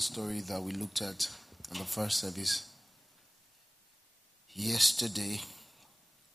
story that we looked at in the first service yesterday,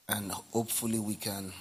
and hopefully we can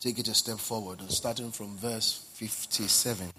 take it a step forward, starting from verse 57.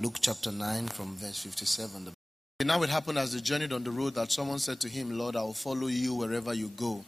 Luke chapter 9, from verse 57. Now it happened as they journeyed on the road that someone said to him, Lord, I will follow you wherever you go.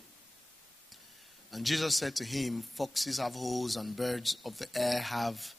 And Jesus said to him, Foxes have holes and birds of the air have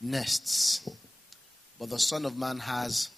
nests. But the Son of Man has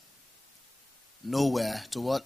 nowhere to what?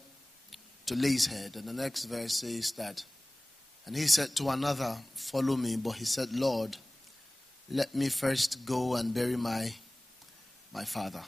To lay his head. And the next verse says that, and he said to another, Follow me. But he said, Lord, let me first go and bury my, my father.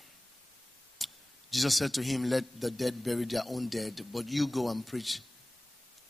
Jesus said to him, Let the dead bury their own dead, but you go and preach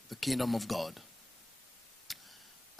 the kingdom of God.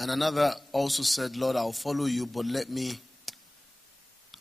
And another also said, Lord, I'll follow you, but let me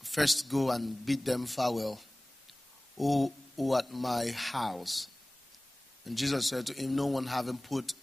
first go and bid them farewell, who, who at my house. And Jesus said to him, No one having put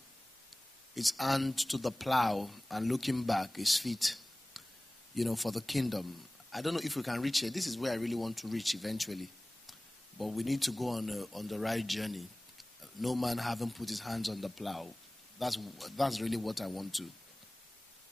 his hand to the plow and looking back, his feet, you know, for the kingdom. I don't know if we can reach it. This is where I really want to reach eventually. But we need to go on, a, on the right journey. No man having put his hands on the plow. That's, that's really what I want to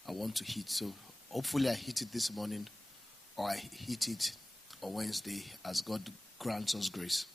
I want to hit. So hopefully I hit it this morning or I hit it on Wednesday as God grants us grace.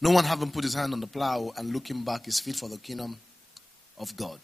No one having put his hand on the plow and looking back is fit for the kingdom of God.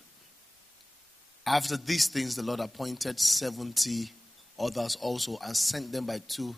After these things, the Lord appointed 70 others also and sent them by two,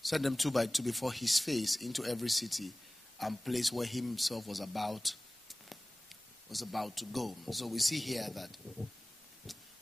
sent them two by two before his face into every city and place where he himself was about was about to go. So we see here that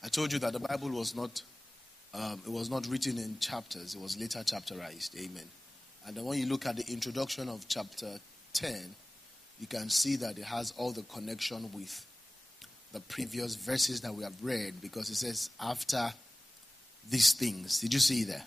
I told you that the Bible was not um, it was not written in chapters, it was later chapterized. Amen. And then when you look at the introduction of chapter 10, you can see that it has all the connection with the previous verses that we have read because it says, after these things. Did you see there?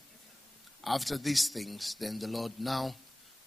After these things, then the Lord now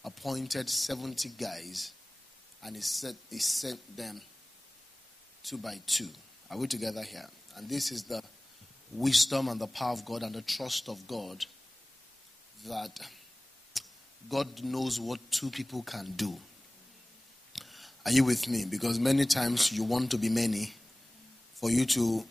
appointed 70 guys and he, set, he sent them two by two. Are we together here? And this is the wisdom and the power of God and the trust of God that God knows what two people can do. Are you with me? Because many times you want to be many for you to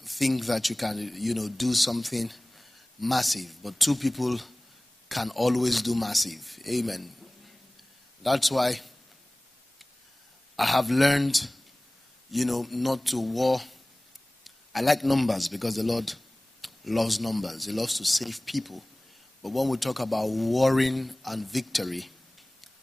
think that you can, you know, do something massive, but two people can always do massive. Amen. That's why I have learned, you know, not to war I like numbers because the Lord loves numbers. He loves to save people. But when we talk about warring and victory,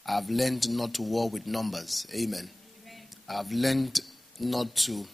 I've learned not to war with numbers. Amen. Amen. I've learned not to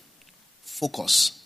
focus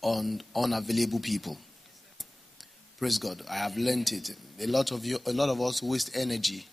on unavailable people. Praise God. I have learned it. A lot of you, a lot of us waste energy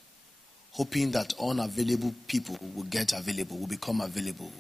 hoping that unavailable people will get available, will become available,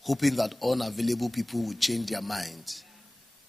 hoping that unavailable people will change their minds.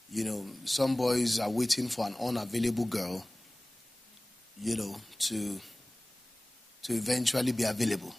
You know, some boys are waiting for an unavailable girl, you know, to to eventually be available.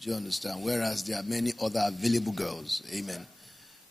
Do you understand? Whereas there are many other available girls. Amen.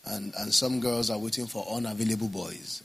And and some girls are waiting for unavailable boys.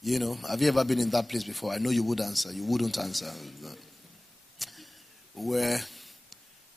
You know, have you ever been in that place before? I know you would answer. You wouldn't answer. Where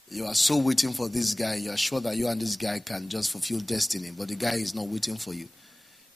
you are so waiting for this guy. You are sure that you and this guy can just fulfill destiny, but the guy is not waiting for you.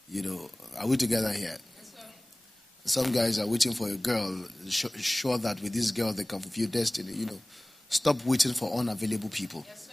You know, are we together here? Yes, Some guys are waiting for a girl, sure that with this girl they can fulfill destiny. You know, stop waiting for unavailable people. Yes,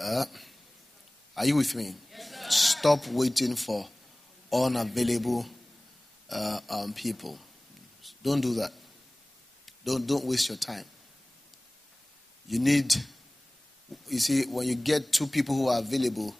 uh, are you with me? Yes, stop waiting for unavailable uh, um, people. Don't do that. Don't don't waste your time. You need, you see, when you get two people who are available,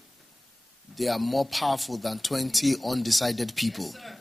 they are more powerful than 20 undecided people. Yes,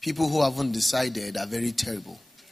people who haven't decided are very terrible. Yeah.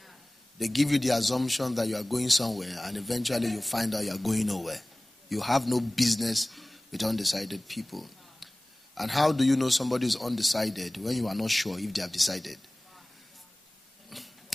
They give you the assumption that you are going somewhere, and eventually you find out you are going nowhere. You have no business with undecided people. And how do you know somebody is undecided when you are not sure if they have decided?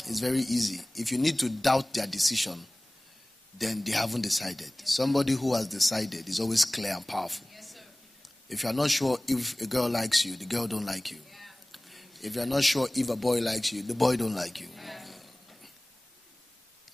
It's very easy. If you need to doubt their decision, then they haven't decided. Somebody who has decided is always clear and powerful. Yes, if you are not sure if a girl likes you, the girl don't like you. If you're not sure if a boy likes you, the boy don't like you.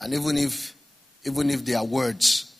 And even if even if they are words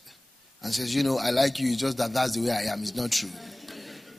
and says, you know, I like you, it's just that that's the way I am, it's not true.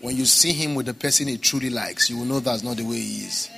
When you see him with the person he truly likes, you will know that's not the way he is.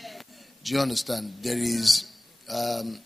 Do you understand? There is um,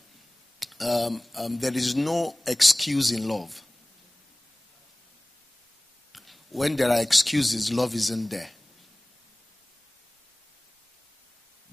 um, um, there is no excuse in love. When there are excuses, love isn't there.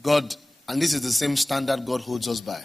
God, and this is the same standard God holds us by.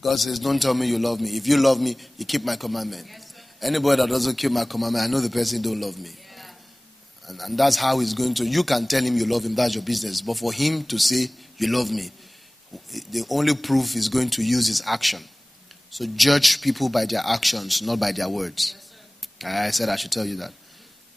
God says, Don't tell me you love me. If you love me, you keep my commandment. Yes, Anybody that doesn't keep my commandment, I know the person don't love me. Yeah. And, and that's how he's going to. You can tell him you love him, that's your business. But for him to say, You love me, the only proof is going to use his action. So judge people by their actions, not by their words. I said I should tell you that.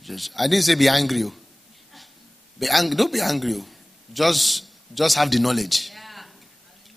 Just, I didn't say be angry. Oh. Be angry. Don't be angry. Oh. Just, just have the knowledge.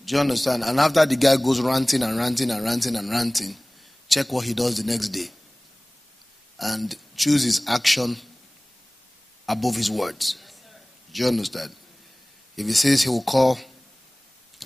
Do you understand? And after the guy goes ranting and ranting and ranting and ranting, check what he does the next day. And choose his action above his words. Do you understand? If he says he will call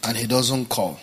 and he doesn't call,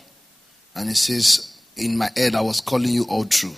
and he says, In my head, I was calling you all true.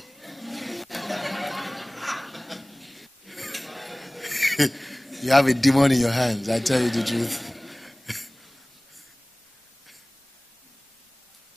you have a demon in your hands, I tell you the truth.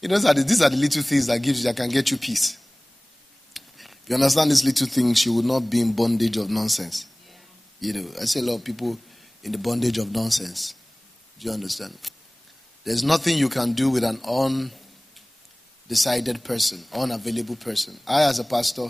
You know, these are the little things that gives that can get you peace. If you understand these little things, you will not be in bondage of nonsense. You know, I see a lot of people in the bondage of nonsense. Do you understand? There's nothing you can do with an undecided person, unavailable person. I, as a pastor,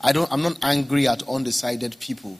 I don't. I'm not angry at undecided people,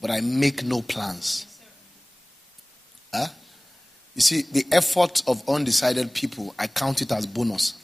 but I make no plans. Huh? You see, the effort of undecided people, I count it as bonus.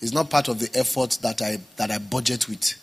It's not part of the effort that I that I budget with.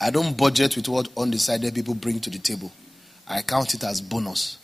I don't budget with what undecided people bring to the table. I count it as bonus.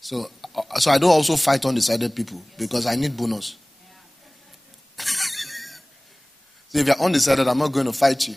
So, uh, so I don't also fight undecided people because I need bonus. so if you're undecided, I'm not going to fight you.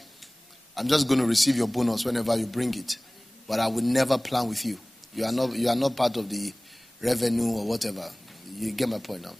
I'm just going to receive your bonus whenever you bring it. But I will never plan with you. You are not you are not part of the revenue or whatever. You get my point now.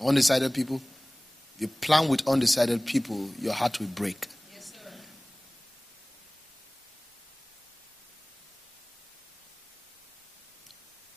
Undecided people, if you plan with undecided people, your heart will break.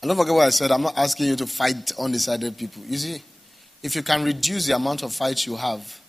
And don't forget what I said. I'm not asking you to fight undecided people. You see, if you can reduce the amount of fights you have,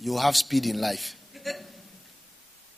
you have speed in life.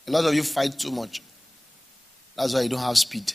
A lot of you fight too much. That's why you don't have speed.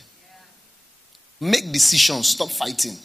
Make decisions. Stop fighting.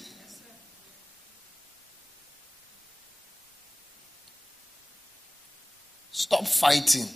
Stop fighting.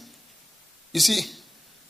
You see,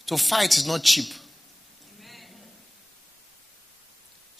to fight is not cheap.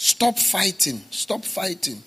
Stop fighting. Stop fighting.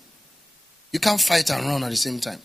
You can't fight and run at the same time.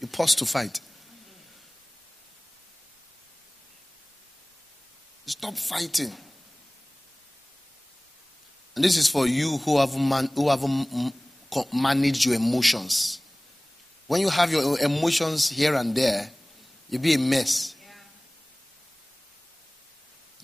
You pause to fight. Stop fighting. And this is for you who have, man, who have managed your emotions. When you have your emotions here and there, you'll be a mess. Yeah.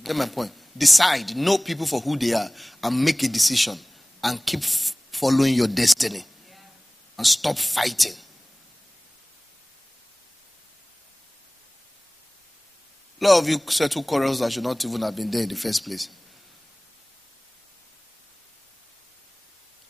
Get my point? Decide, know people for who they are, and make a decision, and keep following your destiny, and stop fighting. A lot of you settle quarrels that should not even have been there in the first place.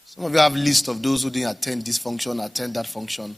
Some of you have a list of those who didn't attend this function, attend that function,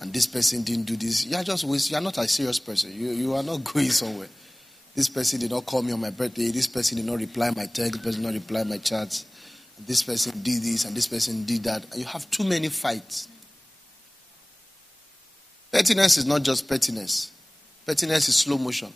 and this person didn't do this. You are just waste. You are not a serious person. You, you are not going somewhere. This person did not call me on my birthday. This person did not reply my text. This person did not reply my chats. This person did this and this person did that. You have too many fights. Pettiness is not just pettiness. Pettiness is slow motion.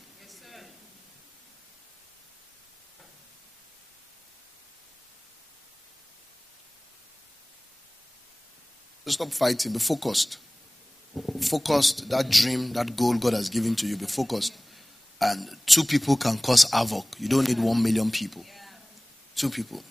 Stop fighting. Be focused. Focused. That dream, that goal God has given to you, be focused. And two people can cause havoc. You don't need one million people. Two people.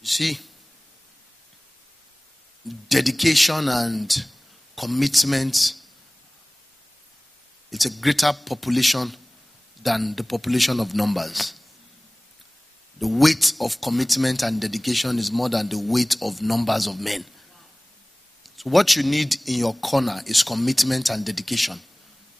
You see, dedication and commitment, it's a greater population than the population of numbers. the weight of commitment and dedication is more than the weight of numbers of men. So what you need in your corner is commitment and dedication,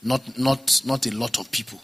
not not not a lot of people.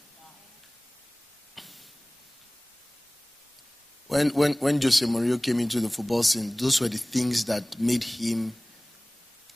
When when when Jose Mourinho came into the football scene, those were the things that made him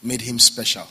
made him special.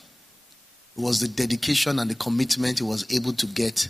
It was the dedication and the commitment he was able to get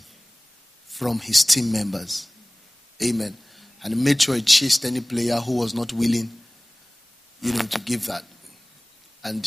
from his team members. Amen. And he made sure he chased any player who was not willing, you know, to give that. And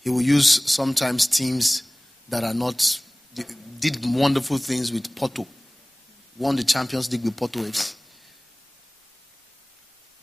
he will use sometimes teams that are not did wonderful things with Porto. Won the Champions League with Porto FC.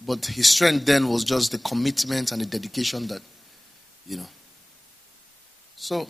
But his strength then was just the commitment and the dedication that, you know. So,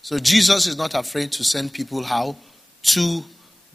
so Jesus is not afraid to send people how? Two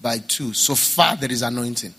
by two. So far there is anointing.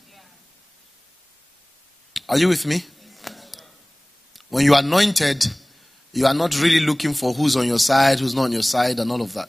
Are you with me? When you are anointed, you are not really looking for who's on your side, who's not on your side, and all of that.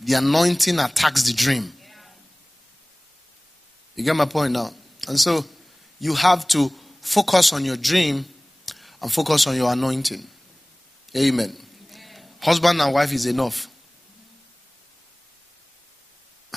The anointing attacks the dream. You get my point now? And so you have to focus on your dream and focus on your anointing. Amen. Amen. Husband and wife is enough.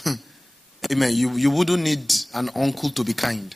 Amen. You, you wouldn't need an uncle to be kind.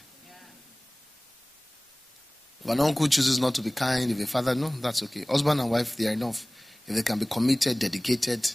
If an uncle chooses not to be kind, if a father, no, that's okay. Husband and wife, they are enough. If they can be committed, dedicated,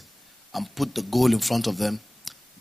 and put the goal in front of them,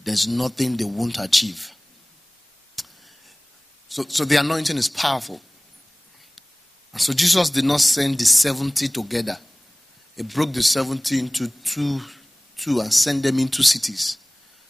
there's nothing they won't achieve. So, so the anointing is powerful. And so Jesus did not send the 70 together. He broke the 70 into two, two and sent them into cities.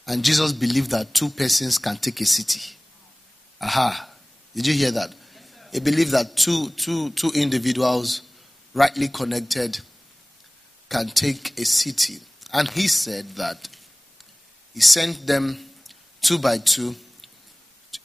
And Jesus believed that two persons can take a city. Aha. Did you hear that? He believed that two, two, two individuals, rightly connected, can take a city. And he said that he sent them two by two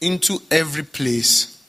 into every place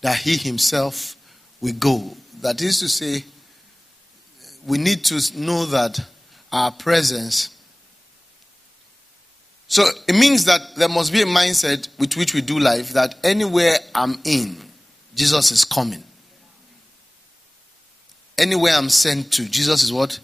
that he himself will go. That is to say, we need to know that our presence. So it means that there must be a mindset with which we do life that anywhere I'm in, Jesus is coming. Anywhere I'm sent to, Jesus is what?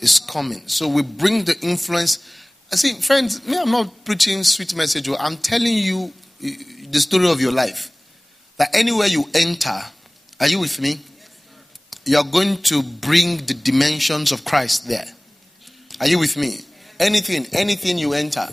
Is coming. So we bring the influence. I see, friends, me, I'm not preaching sweet message. Oh, I'm telling you eh, the story of your life. That anywhere you enter, are you with me? You're going to bring the dimensions of Christ there. Are you with me? Anything, anything you enter,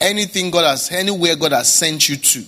anything God has, anywhere God has sent you to,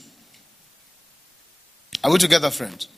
are we together, friends?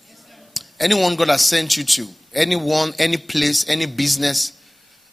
Anyone God has sent you to, anyone, any place, any business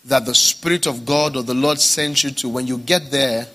that the Spirit of God or the Lord sent you to, when you get there,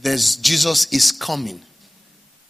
there's Jesus is coming.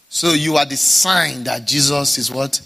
So you are the sign that Jesus is what?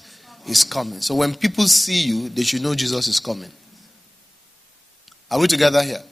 Is coming. So when people see you, they should know Jesus is coming. Are we together here?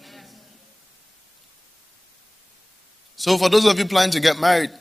So for those of you planning to get married,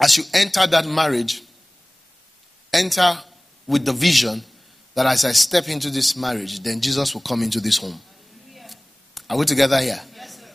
as you enter that marriage, enter with the vision that as I step into this marriage, then Jesus will come into this home. Are we together here? Yes, sir.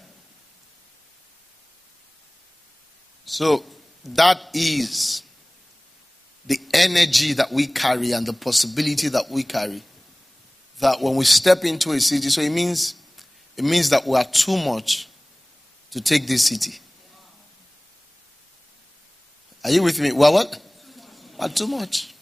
so that is the energy that we carry and the possibility that we carry. That when we step into a city, so it means it means that we are too much to take this city. Are you with me? Well, what? What too much?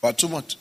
What too much?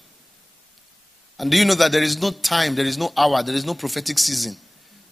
And do you know that there is no time, there is no hour, there is no prophetic season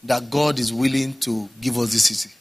that God is willing to give us this city?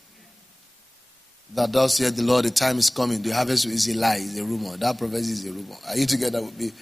That does hear the Lord, the time is coming. The harvest is a lie, is a rumor. That prophecy is a rumor. Are you together with me?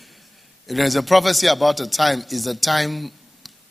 If there is a prophecy about a time, is a time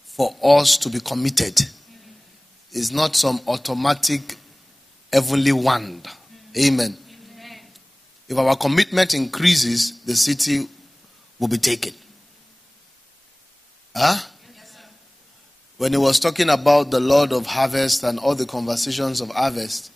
for us to be committed. It's not some automatic heavenly wand. Amen. If our commitment increases, the city will be taken. Huh? When he was talking about the Lord of harvest and all the conversations of harvest,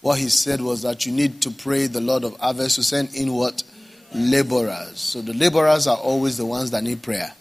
what he said was that you need to pray the Lord of harvest to send in what? Laborers. So the laborers are always the ones that need prayer.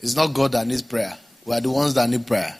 It's not God that needs prayer. We are the ones that need prayer.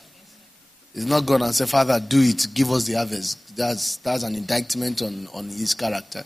It's not God and say, Father, do it, give us the harvest. That's, that's an indictment on, on his character.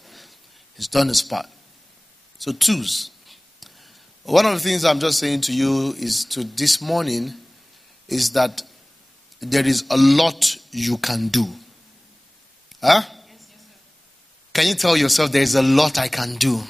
He's done his part. So, twos. One of the things I'm just saying to you is to this morning is that there is a lot you can do. Huh? Yes, yes, can you tell yourself there is a lot I can do?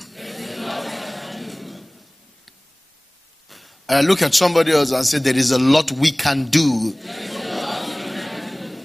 I look at somebody else and say, There is a lot we can do.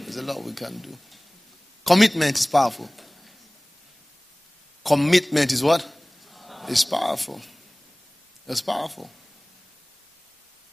There's a lot we can do. Commitment is powerful. Commitment is what? It's powerful. It's powerful.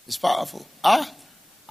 It's powerful. Ah,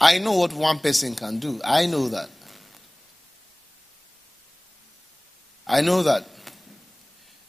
I know what one person can do. I know that. I know that.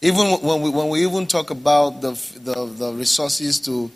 Even when we, when we even talk about the, the, the resources to,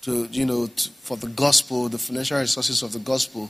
to you know, to, for the gospel, the financial resources of the gospel,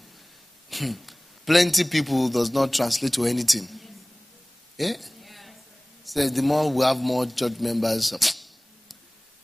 hmm, plenty people does not translate to anything. Eh? Yeah? Says so the more we have more church members,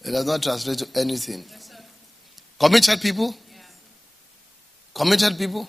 it does not translate to anything. Committed people? Committed people?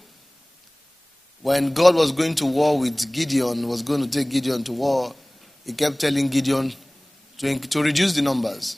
When God was going to war with Gideon, was going to take Gideon to war, he kept telling Gideon to, to reduce the numbers.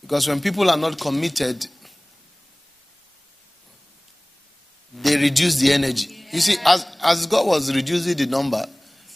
Because when people are not committed, they reduce the energy. You see, as, as God was reducing the number,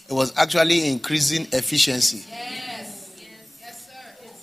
it was actually increasing efficiency. Yes. Yes. Yes, sir.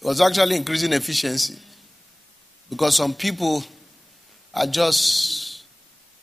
It was actually increasing efficiency. Because some people are just,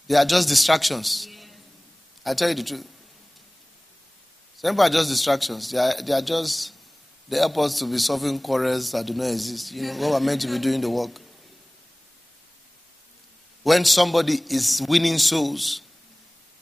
they are just distractions. I tell you the truth. Some people are just distractions. They are, they are just, they help us to be solving quarrels that do not exist. You know, what we're meant to be doing the work. When somebody is winning souls,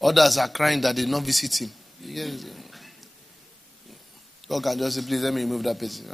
others are crying that they not visit him. God can just say, please let me remove that person.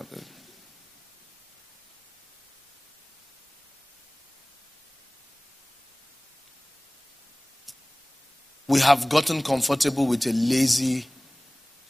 We have gotten comfortable with a lazy,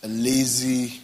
a lazy,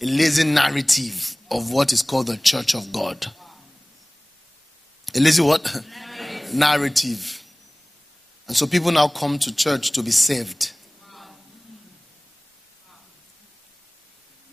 a lazy narrative of what is called the church of God. A lazy what? Narrative. narrative. And so people now come to church to be saved.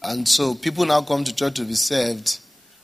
And so people now come to church to be saved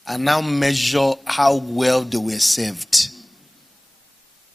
and now measure how well they were saved.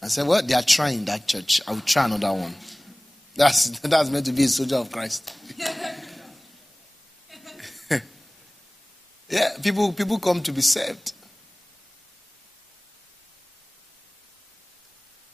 I said, Well, they are trying that church. I will try another one. That's, that's meant to be a soldier of Christ. yeah, people, people come to be saved.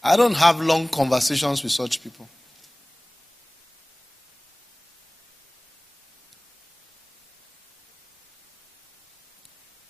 I don't have long conversations with such people.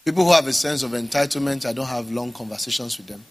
People who have a sense of entitlement, I don't have long conversations with them.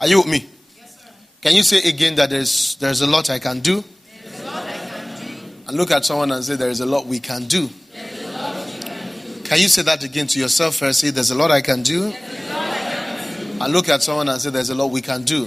Are you with me? Yes, sir. Can you say again that there's, there's a lot I can do? I can do. And look at someone and say, There is a lot we can do. Can, do. can you say that again to yourself first? Say, There's a lot I can do. I can do. And look at someone and say, There's a lot we can do.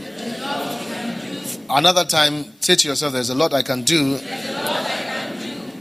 Another time, say to yourself, There's a lot I can do.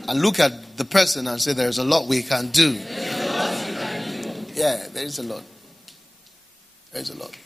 And look at the person and say, There's a lot we can do. Yeah, there is a lot. There is a lot.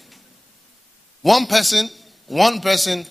One person, one person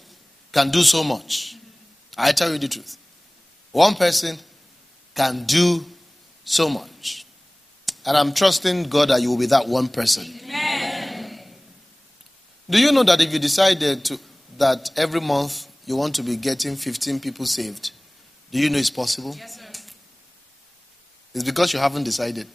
can do so much. I tell you the truth. One person can do so much. And I'm trusting God that you will be that one person. Amen. Do you know that if you decided to, that every month you want to be getting 15 people saved, do you know it's possible? Yes, sir. It's because you haven't decided.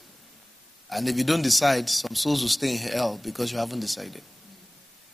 And if you don't decide, some souls will stay in hell because you haven't decided.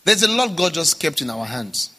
There's a lot God just kept in our hands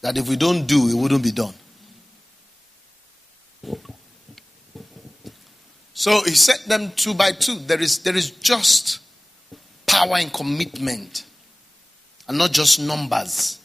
that if we don't do, it wouldn't be done. So he set them two by two. There is, there is just power and commitment, and not just numbers.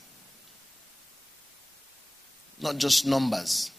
Not just numbers.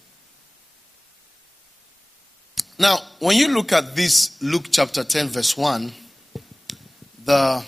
Now, when you look at this, Luke chapter 10, verse 1, the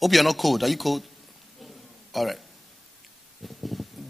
Hope you're not cold. Are you cold? All right.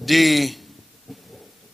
The,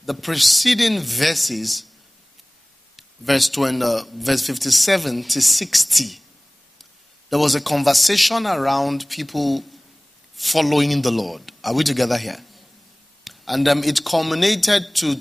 the preceding verses, verse 20, uh, verse 57 to 60, there was a conversation around people following the Lord. Are we together here? And um, it culminated to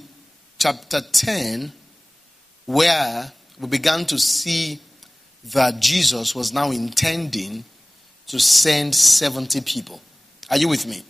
chapter 10, where we began to see that Jesus was now intending to send 70 people. Are you with me?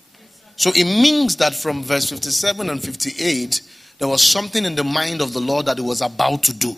So it means that from verse 57 and 58, there was something in the mind of the Lord that he was about to do,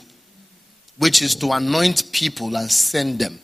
which is to anoint people and send them.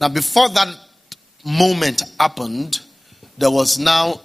Now, before that moment happened, there was now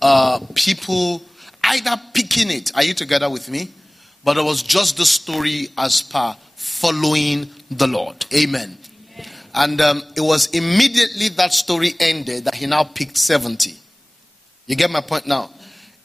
uh, people either picking it. Are you together with me? But it was just the story as per following the Lord. Amen. And um, it was immediately that story ended that he now picked 70. You get my point now?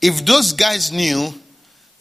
If those guys knew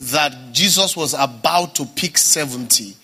that Jesus was about to pick 70,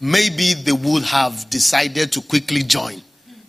maybe they would have decided to quickly join.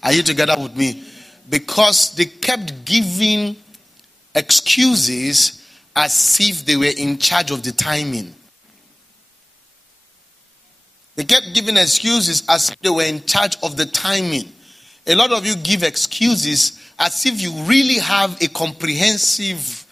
Are you together with me? Because they kept giving excuses as if they were in charge of the timing. They kept giving excuses as if they were in charge of the timing. A lot of you give excuses as if you really have a comprehensive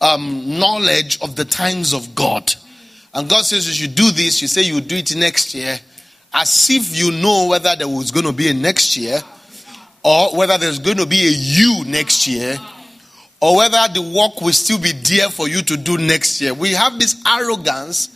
um, knowledge of the times of God. And God says you should do this, you say you will do it next year, as if you know whether there was going to be a next year or whether there's going to be a you next year or whether the work will still be there for you to do next year. We have this arrogance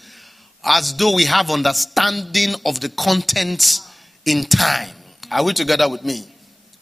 as though we have understanding of the contents in time. Are we together with me?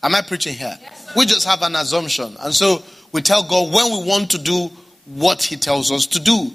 Am I preaching here? Yes, we just have an assumption. And so we tell God when we want to do what He tells us to do.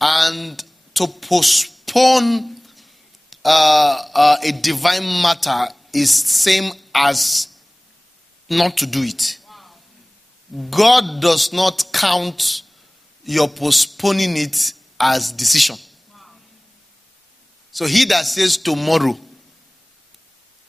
And to postpone uh, uh, a divine matter is same as not to do it. God does not count your postponing it as decision. So he that says tomorrow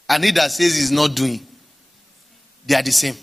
and he that says he's not doing, they are the same.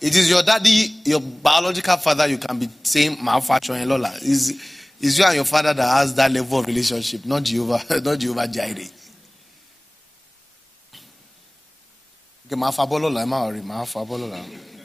It is your daddy, your biological father, you can be saying manufacturing Lola. Is is you and your father that has that level of relationship, not Jehovah, not Jehovah Jireh.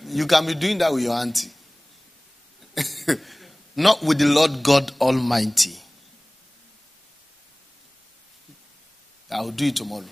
You can be doing that with your auntie. Not with the Lord God Almighty. I will do it tomorrow.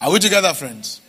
Are we together, friends?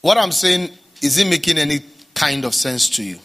What I'm saying, is it making any kind of sense to you?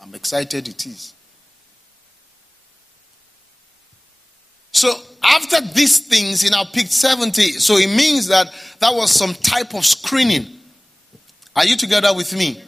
I'm excited it is. So after these things, he now picked 70. So it means that that was some type of screening. Are you together with me?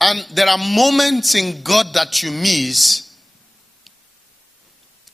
And there are moments in God that you miss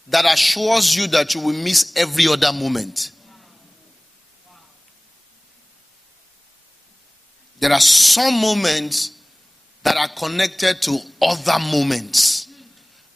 that assures you that you will miss every other moment. There are some moments that are connected to other moments.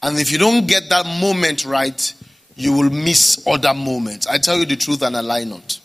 And if you don't get that moment right, you will miss other moments. I tell you the truth and I lie not.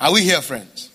Are we here, friends?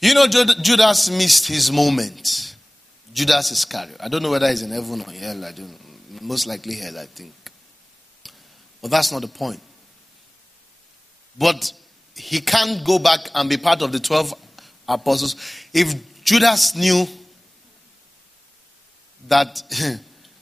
You know, Judas missed his moment. Judas Iscariot. I don't know whether he's in heaven or hell. I don't. Most likely hell, I think. But that's not the point. But he can't go back and be part of the 12 apostles. If Judas knew that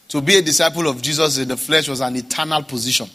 to be a disciple of Jesus in the flesh was an eternal position,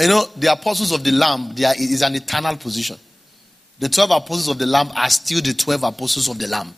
you know, the apostles of the Lamb they are, is an eternal position. The 12 apostles of the Lamb are still the 12 apostles of the Lamb.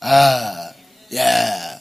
Ah, yeah.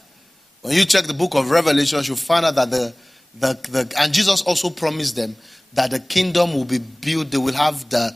When you check the book of Revelation, you'll find out that the, the, the and Jesus also promised them that the kingdom will be built, they will have the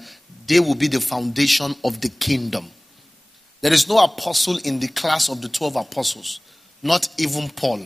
they will be the foundation of the kingdom. There is no apostle in the class of the 12 apostles, not even Paul.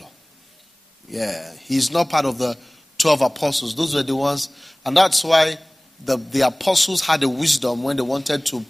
Yeah, he's not part of the 12 apostles. Those were the ones. And that's why the, the apostles had the wisdom when they wanted to,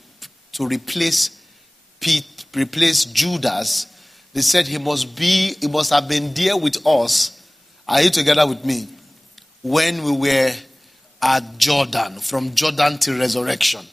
to replace Pete, replace Judas. They said he must be, he must have been there with us. Are you together with me? When we were at Jordan, from Jordan to resurrection.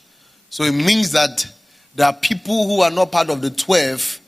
So it means that there are people who are not part of the 12,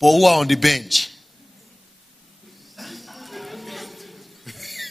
but who are on the bench.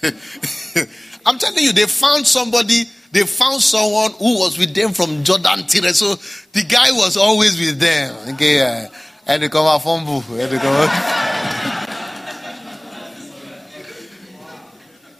I'm telling you, they found somebody, they found someone who was with them from Jordan to So the guy was always with them. Okay, and they come out from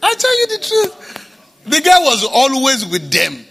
I tell you the truth. The guy was always with them.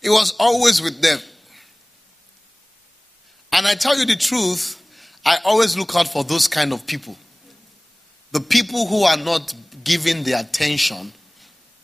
He was always with them. And I tell you the truth, I always look out for those kind of people. The people who are not giving the attention,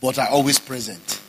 but are always present.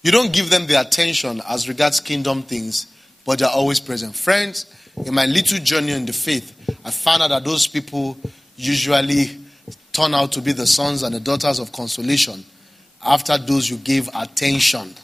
You don't give them the attention as regards kingdom things, but they're always present. Friends, in my little journey in the faith, I found out that those people usually turn out to be the sons and the daughters of consolation after those you gave attention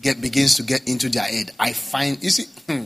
get begins to get into their head. I find you see hmm,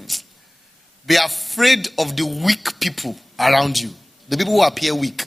be afraid of the weak people around you. The people who appear weak.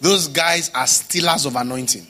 Those guys are stealers of anointing.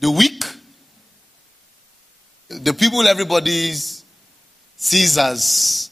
The weak, the people everybody sees as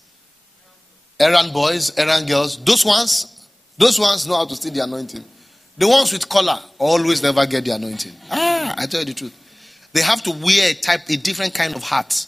errand boys, errand girls, those ones those ones know how to steal the anointing. The ones with collar always never get the anointing. Ah, I tell you the truth. They have to wear a type, a different kind of hat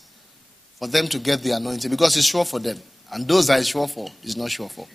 for them to get the anointing because it's sure for them. And those that is sure for is not sure for.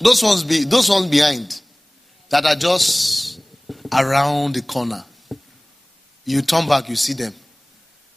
Those ones be those ones behind that are just around the corner. You turn back, you see them.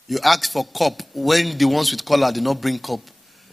You ask for cup when the ones with collar did not bring cup.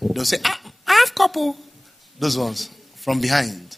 They'll say, ah, I have couple. Those ones from behind.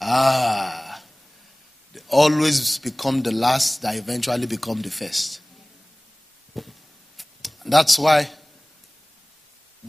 Ah. They always become the last that eventually become the first. That's why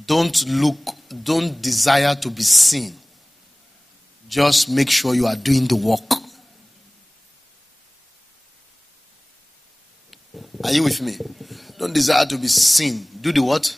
don't look, don't desire to be seen. Just make sure you are doing the work. Are you with me? Don't desire to be seen. Do the what?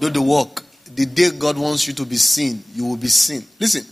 Do the work the day God wants you to be seen, you will be seen. Listen,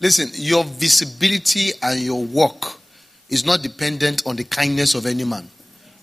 listen, your visibility and your work is not dependent on the kindness of any man.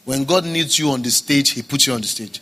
When God needs you on the stage, He puts you on the stage.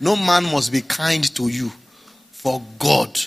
No man must be kind to you for God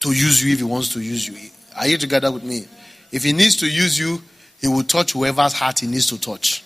to use you if He wants to use you. Are you together with me? If He needs to use you, He will touch whoever's heart He needs to touch.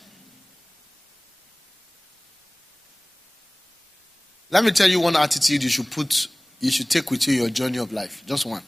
Let me tell you one attitude you should put you should take with you your journey of life. Just one.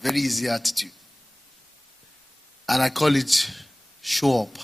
Very easy attitude. And I call it show up.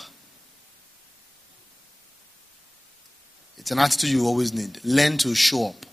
It's an attitude you always need. Learn to show up.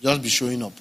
Just be showing up.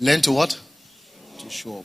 Learn to what? To show up.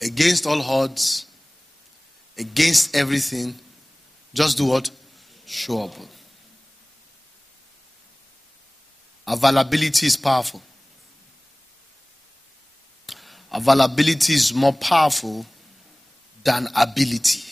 Against all odds, against everything, just do what? Show up. Availability is powerful. Availability is more powerful than ability.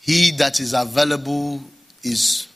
He that is available is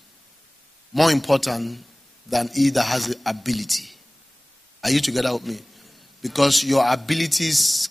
more important than he that has the ability. Are you together with me? Because your abilities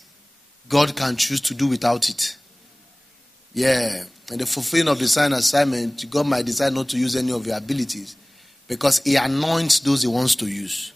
God can choose to do without it. Yeah. And the fulfilling of the sign assignment, God might decide not to use any of your abilities because He anoints those He wants to use.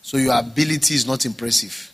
So your ability is not impressive.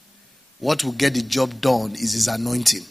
What will get the job done is His anointing.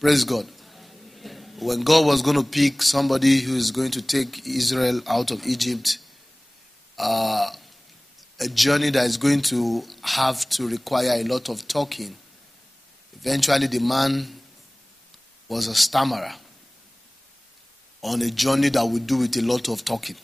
Praise God. When God was going to pick somebody who is going to take Israel out of Egypt, uh, a journey that is going to have to require a lot of talking, Eventually, the man was a stammerer on a journey that would do with a lot of talking.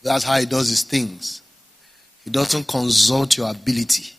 That's how he does his things. He doesn't consult your ability.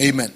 Amen.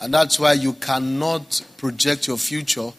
And that's why you cannot project your future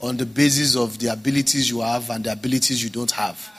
on the basis of the abilities you have and the abilities you don't have.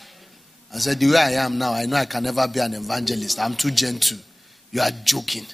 I said, The way I am now, I know I can never be an evangelist. I'm too gentle. You are joking.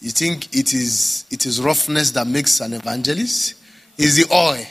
You think it is it is roughness that makes an evangelist? Is the oil.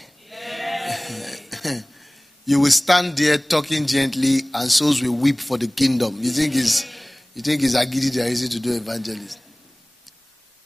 you will stand there talking gently, and souls will weep for the kingdom. You think it's you think it's agidi are easy to do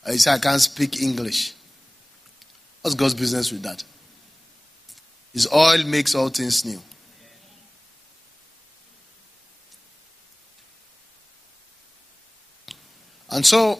I say I can't speak English. What's God's business with that? His oil makes all things new. And so,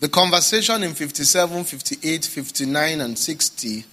the conversation in 57, 58, 59, and 60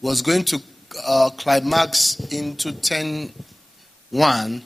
was going to uh, climax into 10 1,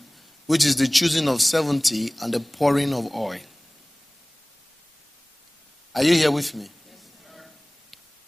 which is the choosing of 70 and the pouring of oil. Are you here with me?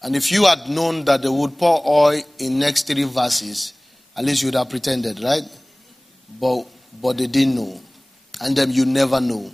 And if you had known that they would pour oil in next three verses, at least you would have pretended, right? But but they didn't know. And then you never know.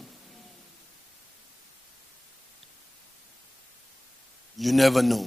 You never know.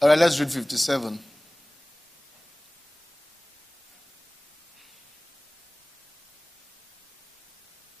All right, let's read 57.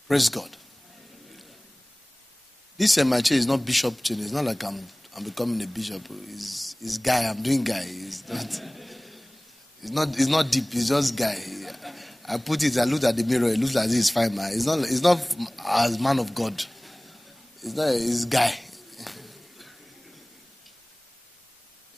Praise God. This MIC is not bishop training. It's not like I'm, I'm becoming a bishop. It's, it's guy. I'm doing guy. It's not, it's not, it's not deep. It's just guy. I put it, I looked at the mirror. It looks like this is fine, man. It's not, it's not as man of God. It's not, it's guy.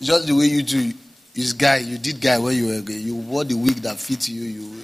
Just the way you do is guy. You did guy when you were you wore the wig that fits you. You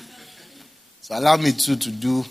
so allow me too to do.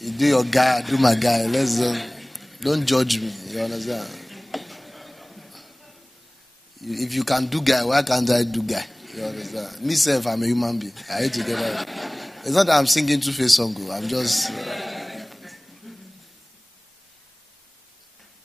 You do your guy, I do my guy. Let's uh, don't judge me. You understand? If you can do guy, why can't I do guy? You understand? Me self, I'm a human being. I hate to get that. It's not that I'm singing two face song. Oh. I'm just. Uh,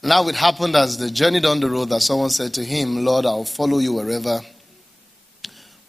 Now it happened as they journeyed on the road that someone said to him, Lord, I'll follow you wherever,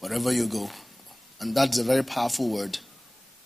wherever you go. And that's a very powerful word.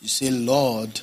You say Lord,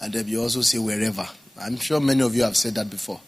and then you also say wherever. I'm sure many of you have said that before.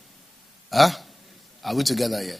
Huh? Are we together here?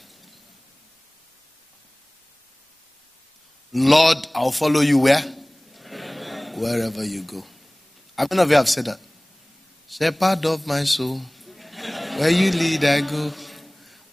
Lord, I'll follow you where? Wherever you go. How many of you have said that? Shepherd of my soul. Where you lead, I go.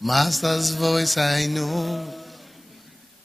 Master's voice, I know.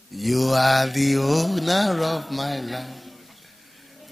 You are the owner of my life.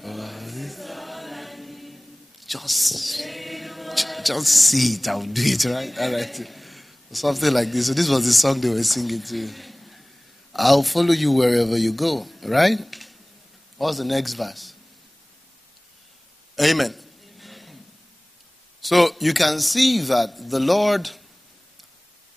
Oh, just, just see it. I'll do it, right? All right. Something like this. So, this was the song they were singing too. I'll follow you wherever you go, right? What's the next verse? Amen. So you can see that the Lord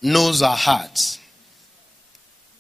knows our hearts.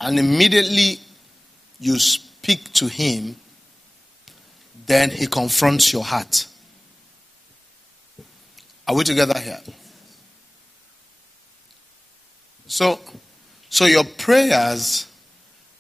And immediately you speak to Him, then He confronts your heart. Are we together here? So, so your prayers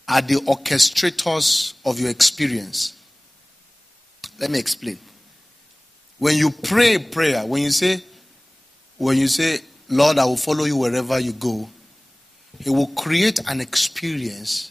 are the orchestrators of your experience. Let me explain. When you pray prayer, when you say, when you say, Lord, I will follow you wherever you go, He will create an experience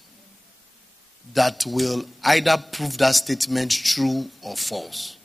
that will either prove that statement true or false.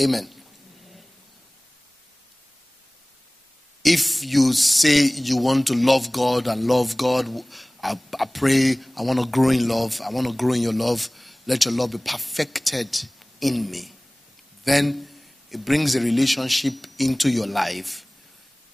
Amen. If you say you want to love God and love God, I, I pray, I want to grow in love, I want to grow in your love, let your love be perfected in me, then it brings a relationship into your life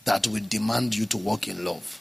that will demand you to walk in love.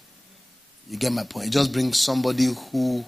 You get my point? It just brings somebody who,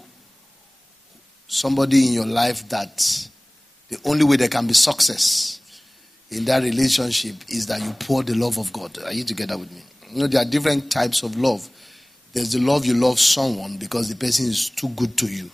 somebody in your life that the only way there can be success in that relationship is that you pour the love of God. Are you together with me? You know, there are different types of love. There's the love you love someone because the person is too good to you,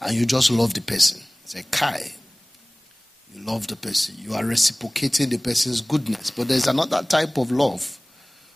and you just love the person. It's a kai. You love the person. You are reciprocating the person's goodness. But there's another type of love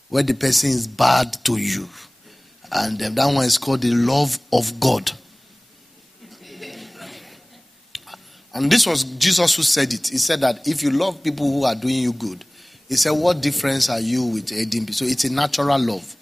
where the person is bad to you. And um, that one is called the love of God. And this was Jesus who said it. He said that if you love people who are doing you good, he said, What difference are you with aiding So it's a natural love.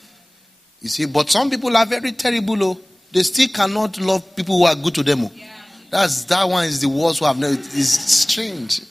You see, but some people are very terrible, oh. They still cannot love people who are good to them. Oh. That's that one is the worst one I've never. It's strange.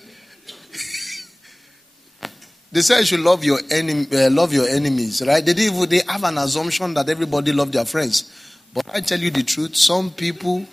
they say you should love your enemy, uh, love your enemies, right? They even, they have an assumption that everybody love their friends, but I tell you the truth, some people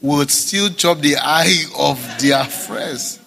would still chop the eye of their friends.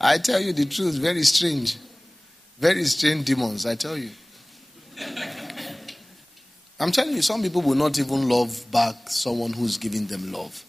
I tell you the truth, very strange, very strange demons. I tell you. I'm telling you, some people will not even love back someone who's giving them love.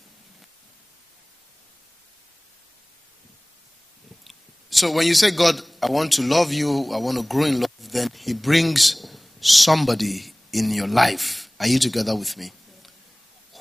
So when you say, God, I want to love you, I want to grow in love, then He brings somebody in your life. Are you together with me?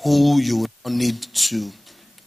Who you need to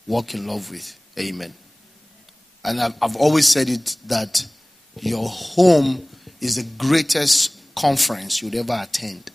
walk in love with. Amen. And I've always said it that your home is the greatest conference you'd ever attend.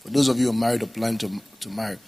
For those of you who are married or plan to, to marry,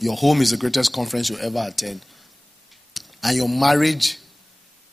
your home is the greatest conference you'll ever attend. And your marriage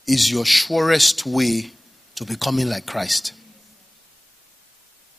is your surest way to becoming like Christ.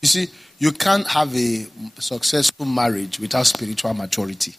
You see, you can't have a successful marriage without spiritual maturity.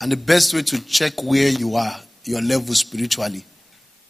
And the best way to check where you are, your level spiritually,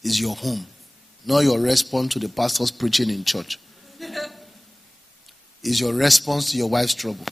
is your home, not your response to the pastor's preaching in church is your response to your wife's trouble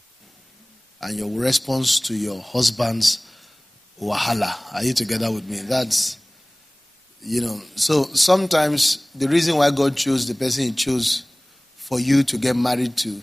and your response to your husband's wahala. Are you together with me? That's, you know, so sometimes the reason why God chose the person He chose for you to get married to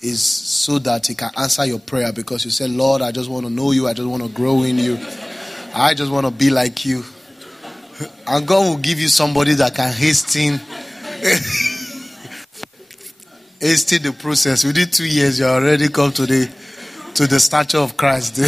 is so that He can answer your prayer because you say, Lord, I just want to know you, I just want to grow in you, I just want to be like you. And God will give you somebody that can hasten. hasting the process. Within two years, you already come to the to the stature of Christ.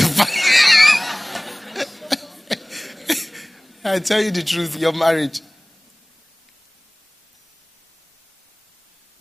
I tell you the truth, your marriage.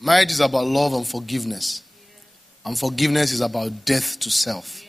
Marriage is about love and forgiveness. And forgiveness is about death to self.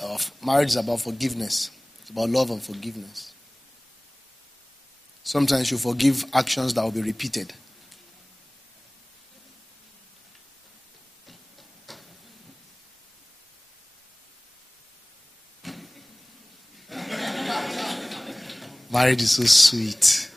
Uh, marriage is about forgiveness. It's about love and forgiveness. Sometimes you forgive actions that will be repeated. Marriage is so sweet.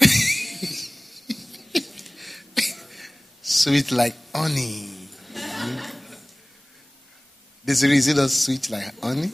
sweet like honey. This is it not sweet like honey?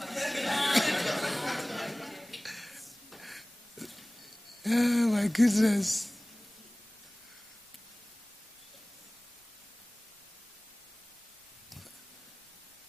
Oh my goodness.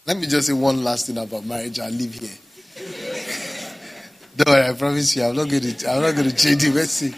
Let me just say one last thing about marriage. I'll leave here. Don't worry, I promise you, I'm not going to. I'm not going to change it. Let's see.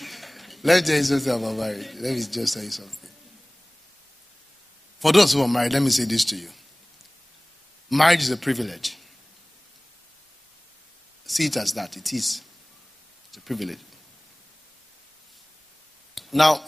Let me tell you something about marriage. Let me just tell you something. For those who are married, let me say this to you. Marriage is a privilege. See it as that. It is. It's a privilege. Now,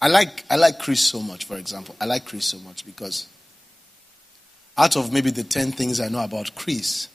I like I like Chris so much, for example. I like Chris so much because out of maybe the ten things I know about Chris,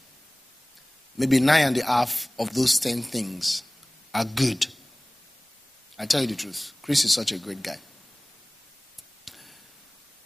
maybe nine and a half of those ten things are good. I tell you the truth. Chris is such a great guy.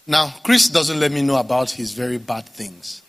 Now, Chris doesn't let me know about his very bad things.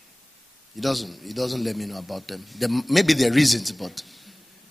He doesn't. He doesn't let me know about them. There, maybe there are reasons, but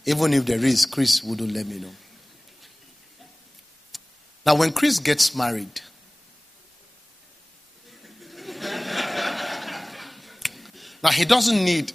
even if there is, Chris wouldn't let me know. Now, when Chris gets married, now he doesn't need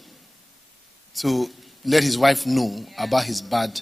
to let his wife know about his bad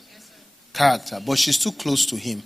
character, but she's too close to him.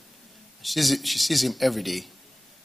She's, she sees him every day,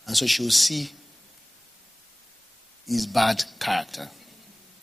and so she'll see his bad character.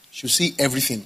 She'll see everything.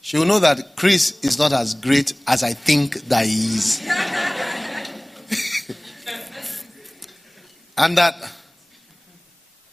She'll know that Chris is not as great as I think that he is. And that,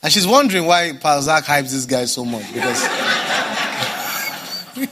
and she's wondering why Zach hypes this guy so much because.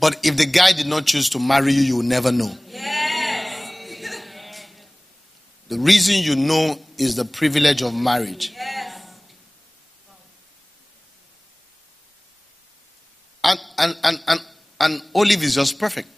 but if the guy did not choose to marry you, you will never know. Yes. The reason you know is the privilege of marriage. Yes. And, and, and, and, and Olive is just perfect.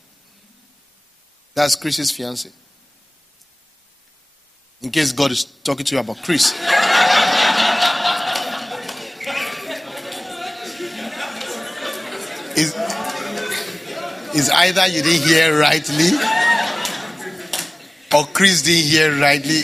That's Chris's fiance. In case God is talking to you about Chris. is, is either you didn't hear rightly or Chris didn't hear rightly.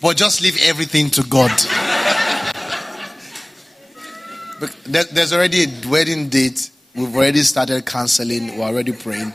But just leave everything to God. There's already a wedding date. We've already started counseling. We're already praying.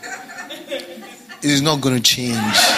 It is not going to change.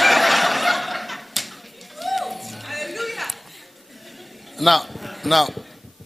Now, now,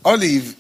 Olive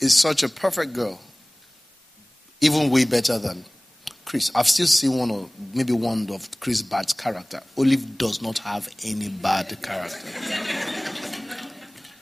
is such a perfect girl, even way better than Chris. I've still seen one or maybe one of Chris' bad character. Olive does not have any bad character.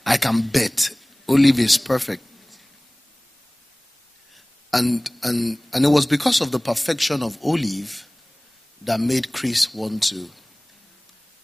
I can bet Olive is perfect. And, and, and it was because of the perfection of Olive that made Chris want to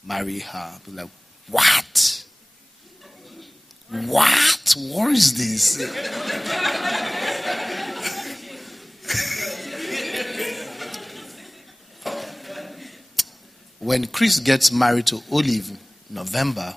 marry her. Like, what? What? What is this? when Chris gets married to Olive November,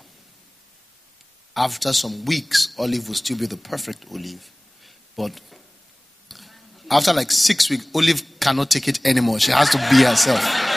after some weeks, Olive will still be the perfect Olive. But after like six weeks, Olive cannot take it anymore. She has to be herself.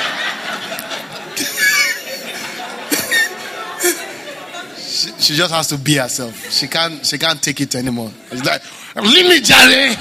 She, just has to be herself. She can't she can't take it anymore. It's like, leave me, Jerry.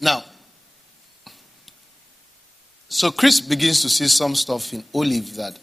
Now, so Chris begins to see some stuff in Olive that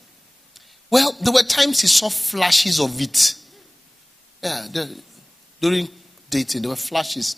well, there were times he saw flashes of it. Yeah, the, during dating, there were flashes.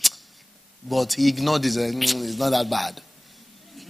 But he ignored it. Mm, it's not that bad.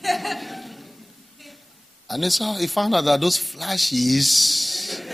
and he, saw, he found out that those flashes.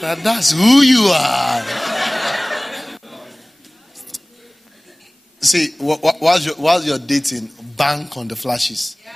that that's who you are. See, while you're, while you're dating, bank on the flashes. Yeah.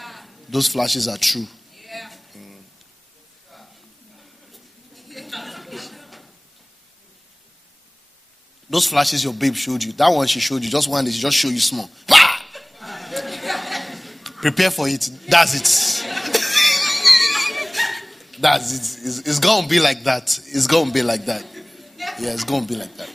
Those flashes are true. Those flashes your babe showed you. That one she showed you, just one day she just show you small. Bah! Prepare for it. That's it. That's it. It's, it's gonna be like that. It's gonna be like that. Yeah, it's gonna be like that.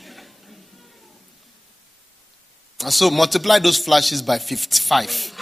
And so multiply those flashes by 55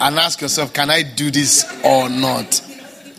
and ask yourself, can I do this or not?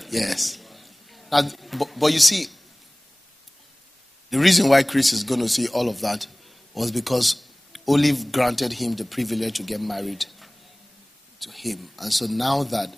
Yes. Now, but, but you see, the reason why Chris is going to see all of that was because Olive granted him the privilege to get married to him. And so now that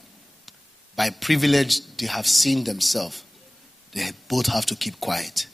by privilege they have seen themselves, they both have to keep quiet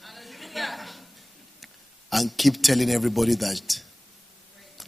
and keep telling everybody that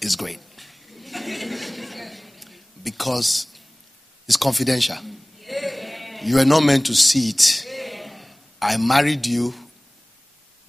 it's great. Because it's confidential. You are not meant to see it. I married you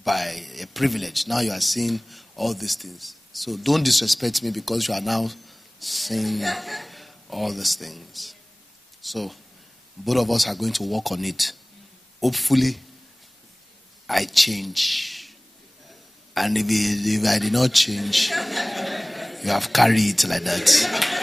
by a privilege. Now you are seeing all these things. So don't disrespect me because you are now seeing all these things. So both of us are going to work on it. Hopefully, I change. And if, if I did not change, you have carried it like that.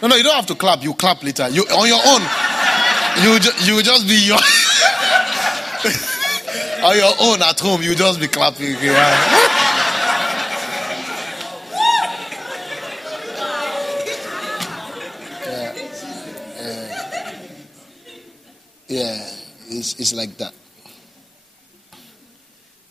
No, no, you don't have to clap. You clap later. You on your own. You ju- you just be your on your own at home. You just be clapping. Yeah. Yeah, it's, it's like that.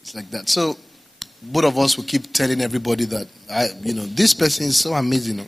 It's like that. So both of us will keep telling everybody that I, you know, this person is so amazing. Oh.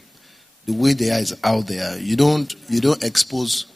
The way they are is out there. You don't, you don't expose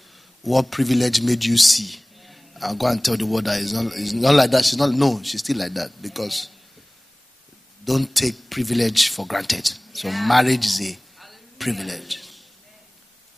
what privilege made you see. I'll go and tell the world that it's not, it's not like that. She's not. No, she's still like that because don't take privilege for granted. So marriage is a privilege.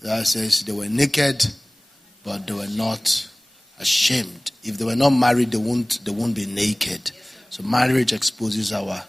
That says they were naked, but they were not ashamed. If they were not married, they won't. They won't be naked. So marriage exposes our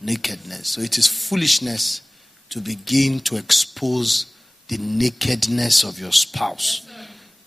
nakedness. So it is foolishness to begin to expose the nakedness of your spouse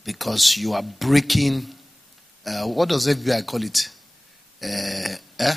because you are breaking uh, what does FBI call it? Uh, eh?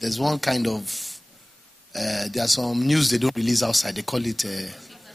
There's one kind of, uh, there are some news they don't release outside. They call it, uh,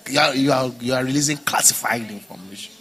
you, are, you, are, you are releasing classified information.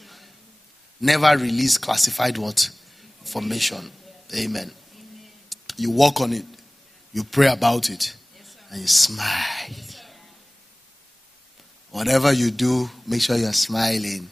Never release classified what? Information. Amen. You work on it. You pray about it. And you smile. Whatever you do, make sure you're smiling.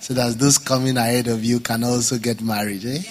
So that those coming ahead of you can also get married. Eh?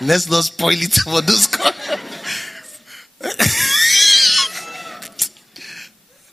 Let's not spoil it for those.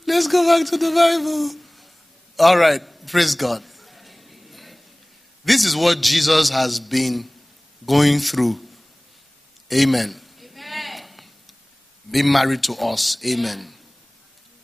Let's go back to the Bible. All right. Praise God. This is what Jesus has been going through. Amen. Amen. Being married to us. Amen.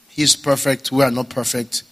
He's perfect. We are not perfect.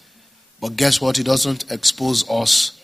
But guess what? He doesn't expose us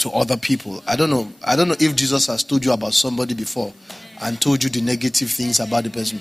to other people. I don't know. I don't know if Jesus has told you about somebody before and told you the negative things about the person.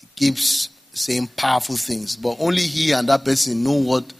He keeps saying powerful things, but only he and that person know what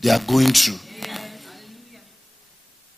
they are going through.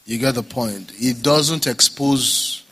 You get the point. He doesn't expose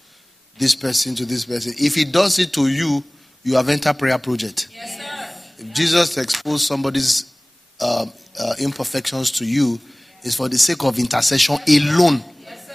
this person to this person. If he does it to you, you have entered prayer project. Yes, sir. If Jesus exposed somebody's uh, uh, imperfections to you, is for the sake of intercession alone. Yes,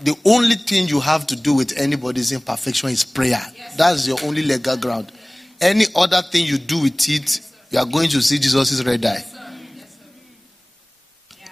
the only thing you have to do with anybody's imperfection is prayer. Yes, That's your only legal ground. Any other thing you do with it, you are going to see Jesus' red eye.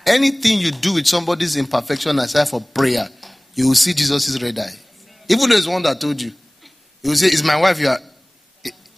Anything you do with somebody's imperfection aside for prayer, you will see Jesus' red eye. Even though it's one that told you, he will say, Is my wife you are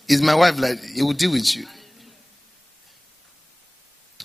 is my wife like he will deal with you?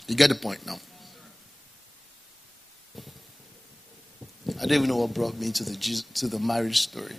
You get the point now. I don't even know what brought me to the to the marriage story.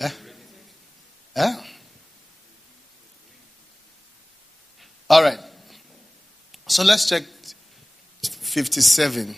Yeah? Yeah? All right. So let's check 57.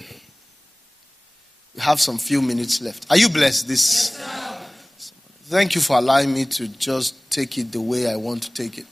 We have some few minutes left. Are you blessed this? Yes, Thank you for allowing me to just take it the way I want to take it.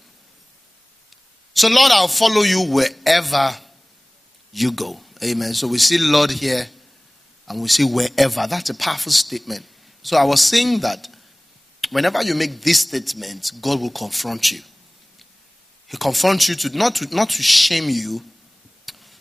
So, Lord, I'll follow you wherever you go. Amen. So we see Lord here and we see wherever. That's a powerful statement. So I was saying that whenever you make this statement, God will confront you. He confronts you to not to not to shame you,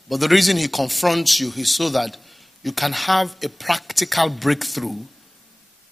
but the reason he confronts you is so that you can have a practical breakthrough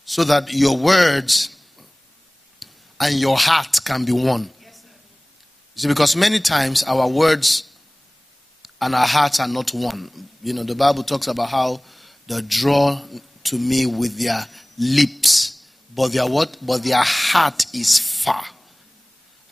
so that your words and your heart can be one. Yes, see, because many times our words and our hearts are not one. You know, the Bible talks about how they draw to me with their lips, but their what? But their heart is far.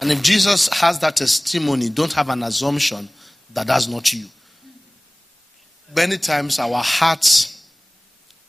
And if Jesus has that testimony, don't have an assumption that that's not you many times our hearts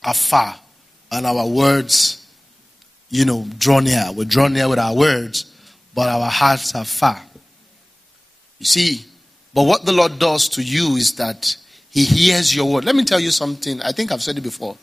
are far and our words, you know, draw near. We're drawn near with our words, but our hearts are far. You see, but what the Lord does to you is that He hears your word. Let me tell you something. I think I've said it before.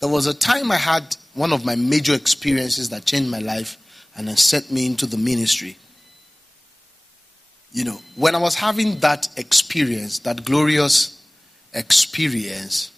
There was a time I had one of my major experiences that changed my life and then set me into the ministry. You know, when I was having that experience, that glorious experience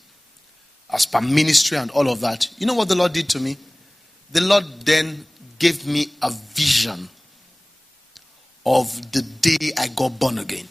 as per ministry and all of that, you know what the Lord did to me? The Lord then gave me a vision of the day I got born again.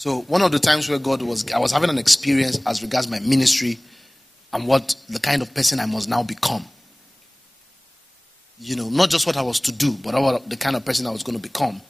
So one of the times where God was, I was having an experience as regards my ministry and what the kind of person I must now become. You know, not just what I was to do, but what the kind of person I was going to become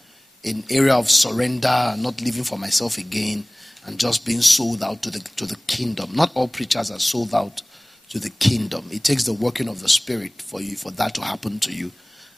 in area of surrender, not living for myself again, and just being sold out to the, to the kingdom. Not all preachers are sold out to the kingdom. It takes the working of the Spirit for you for that to happen to you.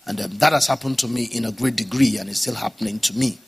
And um, that has happened to me in a great degree, and it's still happening to me.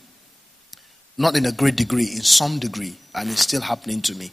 Not in a great degree, in some degree, and it's still happening to me.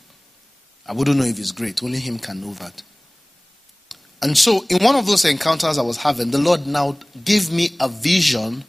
I wouldn't know if it's great. Only Him can know that. And so, in one of those encounters I was having, the Lord now gave me a vision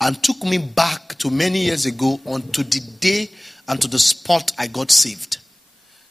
and took me back to many years ago onto the day and to the spot I got saved.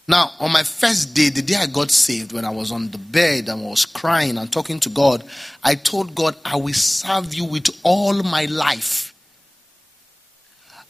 Now, on my first day, the day I got saved, when I was on the bed and was crying and talking to God, I told God, I will serve you with all my life.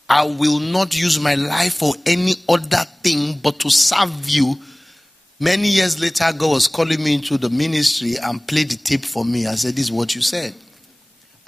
I will not use my life for any other thing but to serve you Many years later, God was calling me into the ministry and played the tape for me. I said, This is what you said.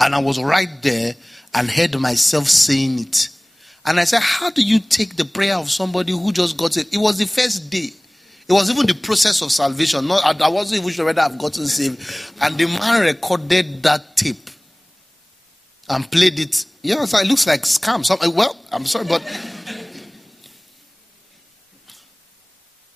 And I was right there and heard myself saying it. And I said, How do you take the prayer of somebody who just got it? It was the first day. It was even the process of salvation. Not, I wasn't even sure whether I've gotten saved. And the man recorded that tape and played it. You know, it looks like scam. So, well, I'm sorry, but.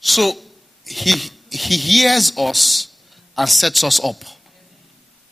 So he, he hears us and sets us up.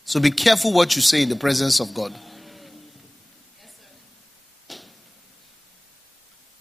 So be careful what you say in the presence of God. Yes,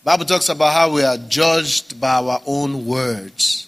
Bible talks about how we are judged by our own words.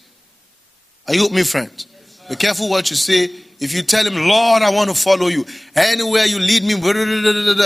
Are you with me, friend? Be careful what you say. If you tell him, Lord, I want to follow you, anywhere you lead me,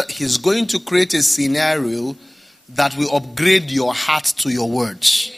he's going to create a scenario that will upgrade your heart to your words.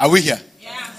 Are we here? Yeah.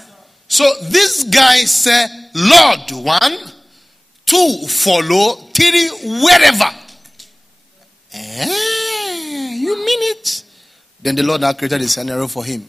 So this guy said, Lord, one, two, follow, three, wherever. Eh, you mean it? Then the Lord now created a scenario for him.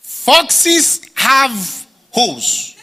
Foxes have holes.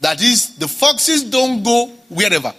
That is, the foxes don't go wherever.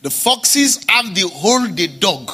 The foxes have the hole the dog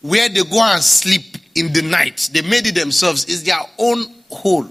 where they go and sleep in the night. They made it themselves. It's their own hole.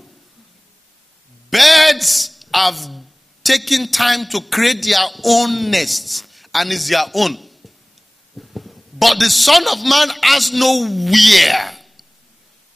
Birds have taken time to create their own nests, and it's their own. But the Son of Man has nowhere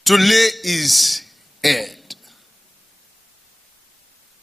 to lay his head.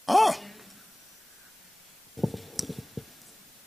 Oh.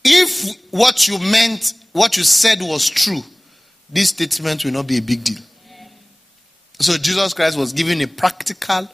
If what you meant, what you said was true, this statement will not be a big deal. So Jesus Christ was giving a practical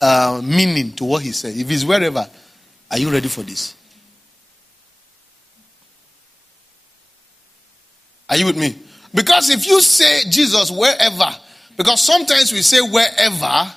uh, meaning to what he said. If he's wherever, are you ready for this? Are you with me? Because if you say Jesus wherever, because sometimes we say wherever,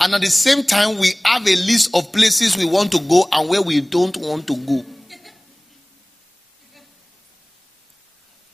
and at the same time we have a list of places we want to go and where we don't want to go.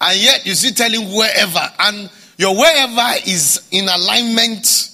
And yet you see telling wherever. And your wherever is in alignment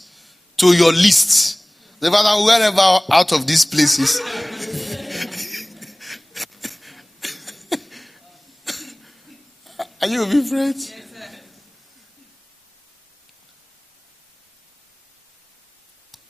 to your list. The Father, wherever out of these places. Are you with me, friends?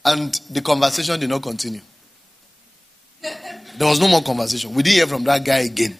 And the conversation did not continue. There was no more conversation. We didn't hear from that guy again.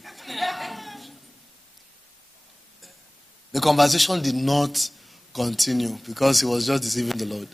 The conversation did not continue because he was just deceiving the Lord.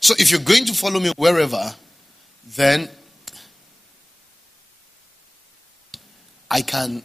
So if you're going to follow me wherever, then I can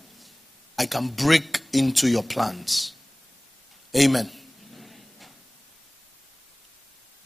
I can break into your plans. Amen.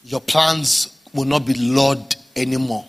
Your plans will not be Lord anymore.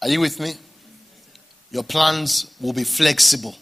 Are you with me? Your plans will be flexible.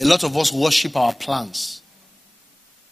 A lot of us worship our plans.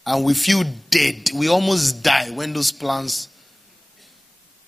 And we feel dead. We almost die when those plans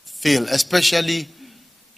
fail. Especially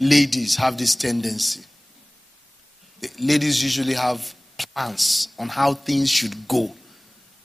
ladies have this tendency. Ladies usually have plans on how things should go.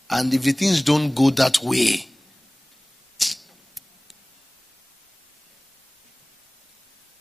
And if the things don't go that way,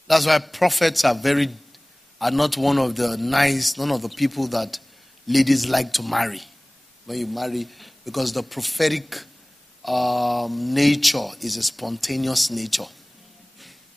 That's why prophets are very are not one of the nice, none of the people that ladies like to marry. When you marry, because the prophetic um, nature is a spontaneous nature.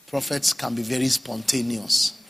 Prophets can be very spontaneous,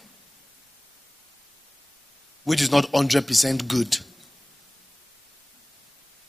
which is not 100% good.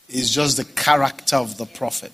It's just the character of the prophet.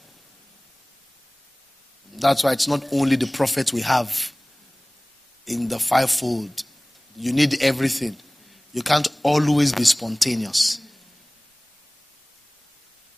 That's why it's not only the prophet we have in the fivefold. You need everything. You can't always be spontaneous.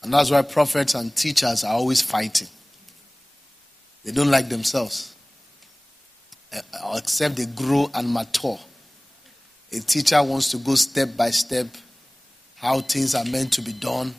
And that's why prophets and teachers are always fighting. They don't like themselves, uh, except they grow and mature. A teacher wants to go step by step, how things are meant to be done.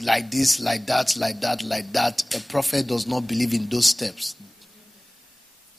Like this, like that, like that, like that. A prophet does not believe in those steps.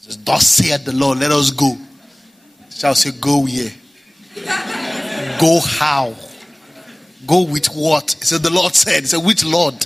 Just, thus saith the Lord, let us go. Shall say, Go here. Go how? Go with what? He said, The Lord said. He said, Which Lord?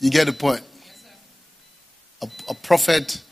you get the point. A, a prophet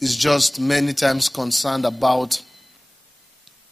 is just many times concerned about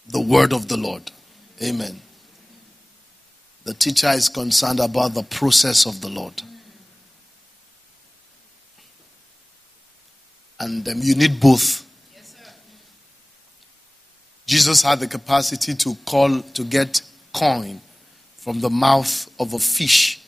the word of the Lord. Amen. The teacher is concerned about the process of the Lord. And um, you need both. Jesus had the capacity to call, to get coin from the mouth of a fish.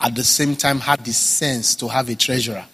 At the same time, had the sense to have a treasurer.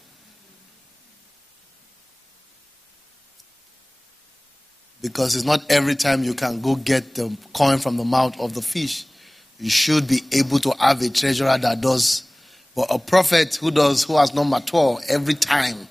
Because it's not every time you can go get the coin from the mouth of the fish. You should be able to have a treasurer that does. But a prophet who does, who has no mature every time,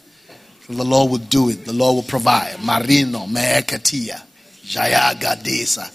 the Lord will do it. The Lord will provide. Marino, Meekatia, Jaya Gadesa.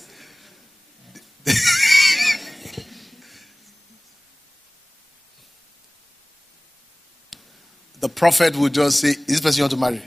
the prophet would just say, Is this person you want to marry?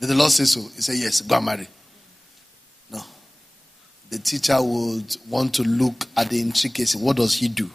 Did the Lord say so? He said, Yes, go and marry the teacher would want to look at the intricacy. What does he do?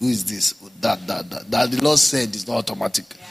Who is this? That, that, that. That the Lord said is not automatic. Yeah.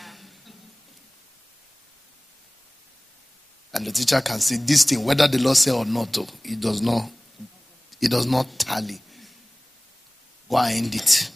And the teacher can say this thing, whether the Lord said or not, oh, it does not, it does not tally. Go and end it.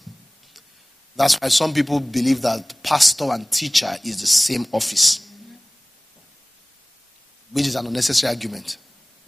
That's why some people believe that pastor and teacher is the same office, which is an unnecessary argument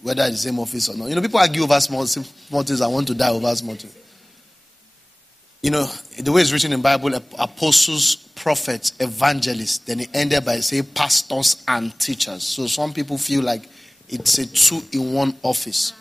whether it's the same office or not. You know, people argue over small, small things. I want to die over small things. You know, the way it's written in Bible, apostles, prophets, evangelists. Then it ended by saying pastors and teachers. So some people feel like it's a two-in-one office.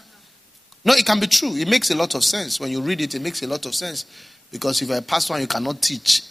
No, it can be true. It makes a lot of sense. When you read it, it makes a lot of sense. Because if you're a pastor and you cannot teach,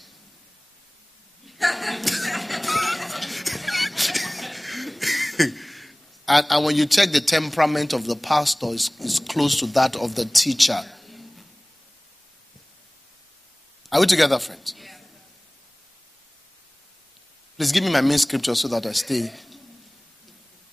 And, and when you check the temperament of the pastor, is is close to that of the teacher. Are we together, friends? Please give me my main scripture so that I stay.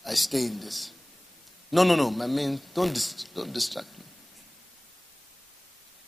I stay in this. No, no, no. My main. Don't dis, don't distract me.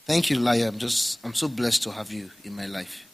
Thank you, Laya. I'm just. I'm so blessed to have you in my life.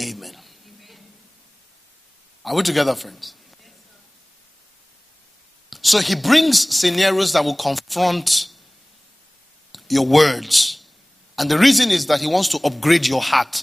Amen. Amen. Are we together, friends? So he brings scenarios that will confront your words. And the reason is that he wants to upgrade your heart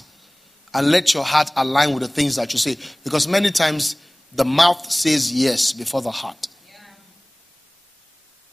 and let your heart align with the things that you say. Because many times the mouth says yes before the heart. Yeah.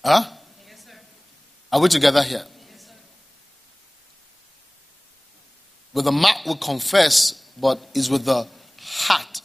Huh? Yes, sir. Are we together here? Yes, sir. But the mouth will confess, but it's with the heart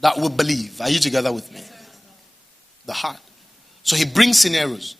that will believe. Are you together with me? Yes, the heart. So he brings scenarios.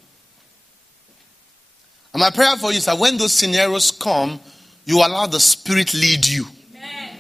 And my prayer for you is that when those scenarios come, you allow the Spirit lead you. Amen.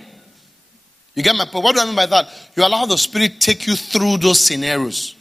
You get my point? What do I mean by that? You allow the Spirit take you through those scenarios.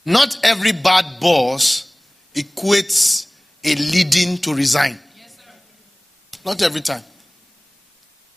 Not every bad boss equates a leading to resign. Yes, Not every time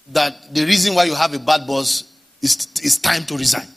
that the reason why you have a bad boss is, is time to resign.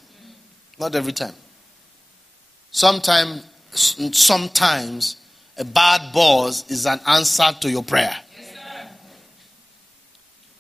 Not every time. Sometimes, sometimes a bad boss is an answer to your prayer. Yes,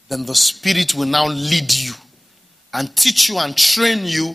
then the Spirit will now lead you and teach you and train you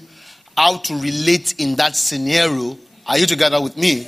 how to relate in that scenario. Are you together with me?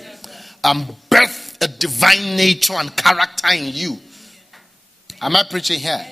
and birth a divine nature and character in you. Am I preaching here?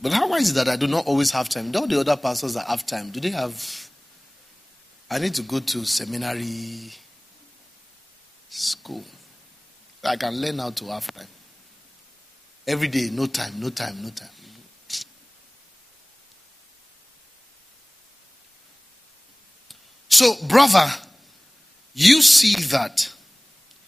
But how is it that I do not always have time? All the other pastors that have time, do they have? I need to go to seminary school. I can learn how to have time. Every day, no time, no time, no time. So, brother, you see that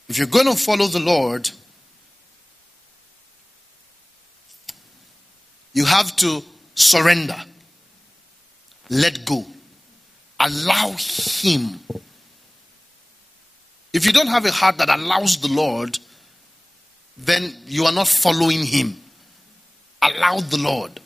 if you're going to follow the Lord, You have to surrender, let go, allow Him. If you don't have a heart that allows the Lord, then you are not following Him. Allow the Lord.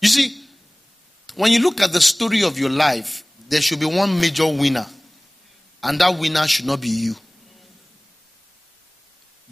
You see, when you look at the story of your life, there should be one major winner, and that winner should not be you.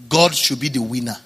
God should be the winner.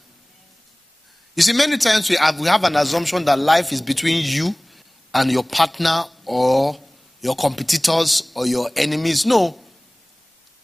You see, many times we have, we have an assumption that life is between you and your partner or your competitors or your enemies. No.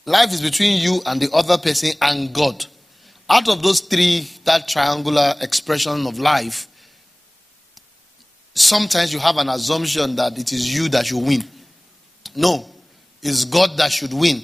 Life is between you and the other person and God. Out of those three, that triangular expression of life, sometimes you have an assumption that it is you that should win. No, it's God that should win.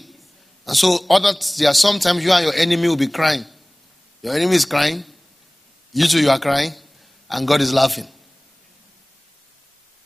And so, other, there are sometimes you and your enemy will be crying. Your enemy is crying, you too, you are crying, and God is laughing.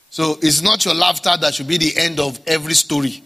So, it's not your laughter that should be the end of every story.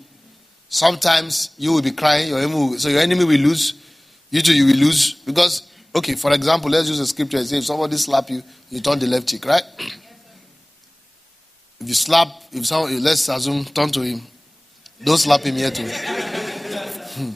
Sometimes you will be crying, your enemy will, so your enemy will lose, you too, you will lose. Because, okay, for example, let's use a scripture and say if somebody slap you, you turn the left cheek, right? If you slap, if someone, let's assume, turn to him. Don't slap him here too. Hmm.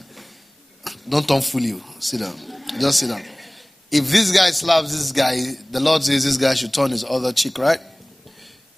Don't turn fool you. Sit down. Just sit down. If this guy slaps this guy, the Lord says this guy should turn his other cheek, right?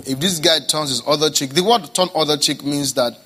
If this guy turns his other cheek, the word turn other cheek means that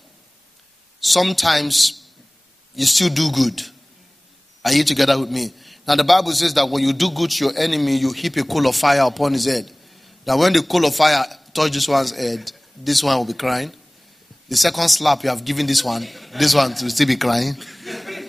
sometimes you still do good. Are you together with me? Now the Bible says that when you do good to your enemy, you heap a coal of fire upon his head. Now when the coal of fire touches this one's head, this one will be crying. The second slap you have given this one, this one will still be crying.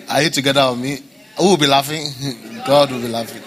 Are you together with me? Who will be laughing? God will be laughing.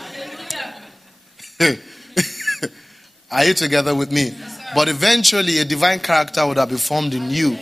Are you together with me? But eventually, a divine character would have been formed in you,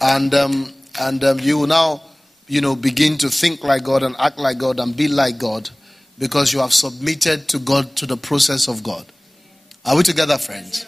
and um, and um, you will now, you know, begin to think like God and act like God and be like God, because you have submitted to God to the process of God. Are we together, friends?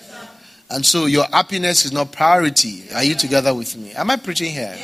And so your happiness is not priority. Are you together with me? Am I preaching here?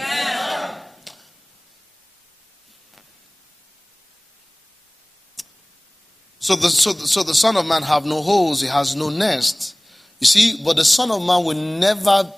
So the, so, the, so the Son of Man have no holes, he has no nest. You see, but the Son of Man will never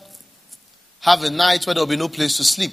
have a night where there will be no place to sleep.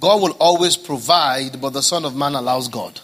God will always provide, but the Son of Man allows God.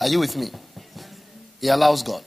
Are you with me? He allows God.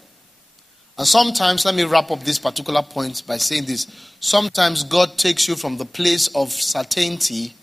And sometimes, let me wrap up this particular point by saying this. Sometimes God takes you from the place of certainty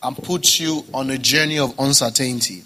and puts you on a journey of uncertainty.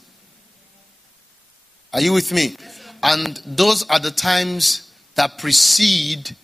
Are you with me? And those are the times that precede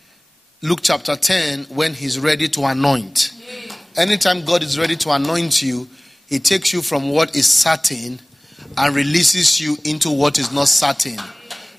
Luke chapter 10 when he's ready to anoint. Anytime God is ready to anoint you, he takes you from what is certain and releases you into what is not certain.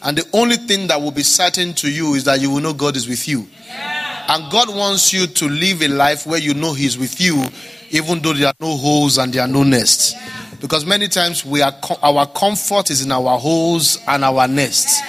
And the only thing that will be certain to you is that you will know God is with you. Yeah. And God wants you to live a life where you know He's with you, even though there are no holes and there are no nests. Because many times we are our comfort is in our holes and our nests.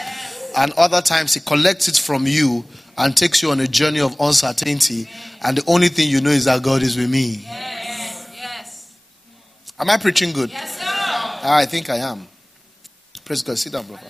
And other times He collects it from you and takes you on a journey of uncertainty. And the only thing you know is that God is with me. Yes. Yes. Am I preaching good? Yes, sir. Ah, I think I am. Praise God. Sit down, brother.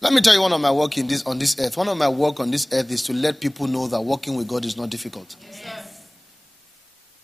Let me tell you one of my work in this on this earth. One of my work on this earth is to let people know that working with God is not difficult. Yes.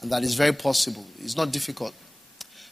And that is very possible. It's not difficult.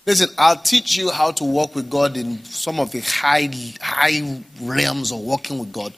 Listen, I'll teach you how to walk with God in some of the high high realms of walking with God.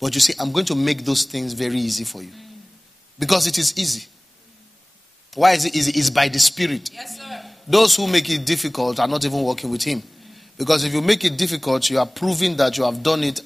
But you see, I'm going to make those things very easy for you. Because it is easy. Why is it easy? It's by the Spirit. Yes, sir. Those who make it difficult are not even working with Him. Because if you make it difficult, you are proving that you have done it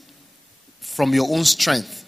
from your own strength.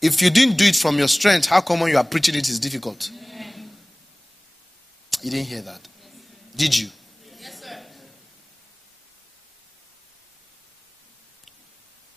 If you didn't do it from your strength, how come when you are preaching it is difficult? You didn't hear that. Did you? Yes, sir.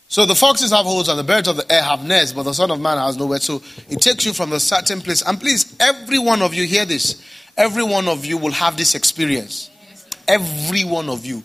So the foxes have holes and the birds of the air have nests, but the Son of Man has nowhere. So it takes you from a certain place. And please, every one of you hear this. Every one of you will have this experience. Every one of you.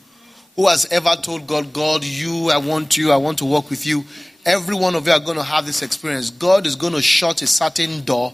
Who has ever told God, God, you, I want you, I want to work with you? Every one of you are going to have this experience. God is going to shut a certain door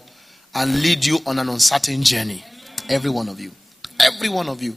and lead you on an uncertain journey. Every one of you. Every one of you.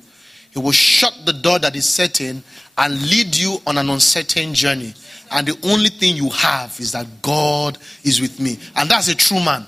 He will shut the door that is certain and lead you on an uncertain journey. And the only thing you have is that God is with me. And that's a true man.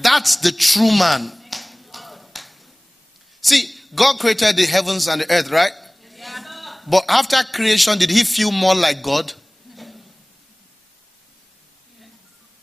That's the true man. See, God created the heavens and the earth, right? But after creation, did he feel more like God?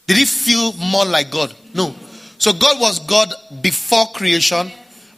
Did he feel more like God? No. So God was God before creation,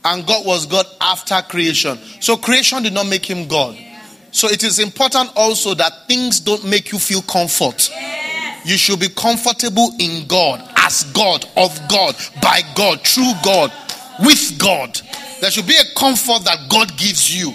and God was God after creation. So creation did not make him God. So it is important also that things don't make you feel comfort. You should be comfortable in God, as God, of God, by God, through God, with God. There should be a comfort that God gives you.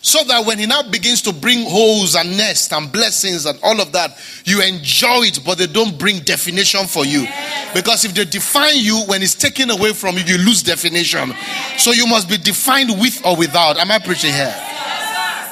So that when he now begins to bring holes and nests and blessings and all of that, you enjoy it, but they don't bring definition for you. Because if they define you, when it's taken away from you, you lose definition. So you must be defined with or without. Am I preaching here?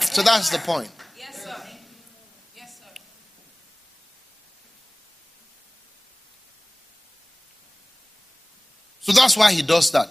So that's the point. Yes, sir. Yes, sir. So that's why he does that.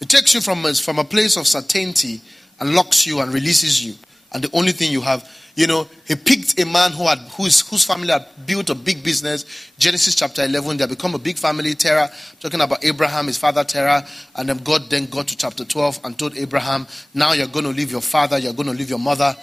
It takes you from a, from a place of certainty and locks you and releases you. And the only thing you have, you know, he picked a man who had whose whose family had built a big business. Genesis chapter 11, they become a big family. Terah, talking about Abraham, his father Terah, and then God then got to chapter 12 and told Abraham, "Now you're going to leave your father, you're going to leave your mother,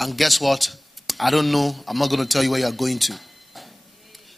and guess what? I don't know. I'm not going to tell you where you're going to."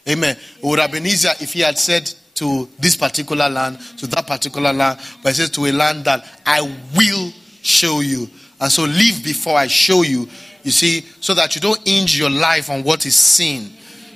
Amen. It would have been easier if he had said to this particular land, to that particular land, but he says to a land that I will show you. And so live before I show you, you see, so that you don't hinge your life on what is seen.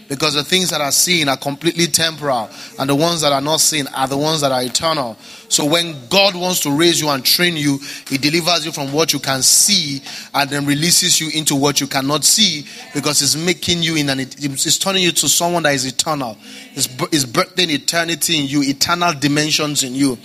Because the things that are seen are completely temporal, and the ones that are not seen are the ones that are eternal. So when God wants to raise you and train you, He delivers you from what you can see and then releases you into what you cannot see because He's making you in an, He's turning you to someone that is eternal. He's, he's birthing eternity in you, eternal dimensions in you.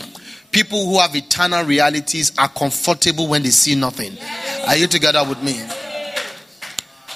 People who have eternal realities are comfortable when they see nothing. Are you together with me?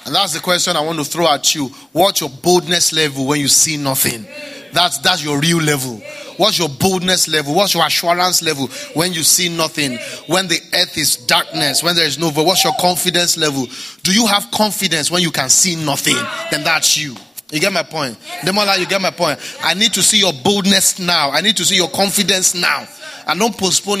And that's the question I want to throw at you. What's your boldness level when you see nothing? That's that's your real level. What's your boldness level? What's your assurance level when you see nothing? When the earth is darkness, when there is no voice, what's your confidence level? Do you have confidence when you can see nothing? Then that's you. You get my point? Demola, you get my point. I need to see your boldness now. I need to see your confidence now. And don't postpone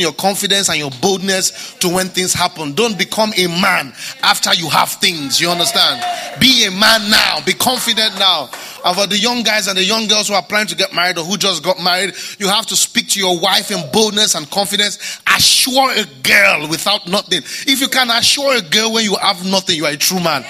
your confidence and your boldness to when things happen. Don't become a man after you have things. You understand? Be a man now. Be confident now. And for the young guys and the young girls who are planning to get married or who just got married, you have to speak to your wife in boldness and confidence. Assure a girl without nothing. If you can assure a girl when you have nothing, you are a true man.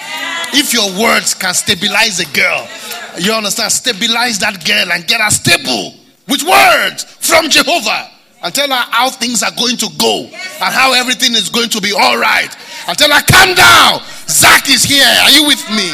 If your words can stabilize a girl, you understand? Stabilize that girl and get her stable with words from Jehovah and tell her how things are going to go and how everything is going to be all right. And tell her, calm down. Zach is here. Are you with me?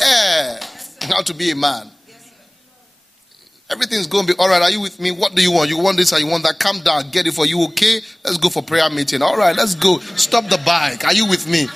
Yeah. How to be a man. Everything's going to be all right. Are you with me? What do you want? You want this or you want that? Calm down. Get it for you. Okay? Let's go for prayer meeting. All right, let's go. Stop the bike. Are you with me?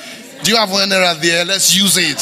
Do you have one there? Let's use it.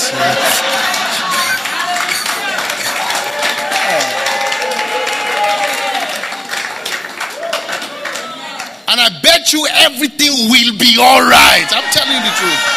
And I bet you everything will be all right. I'm telling you the truth.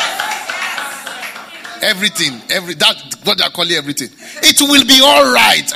Everything, every that what they're calling everything. It will be all right.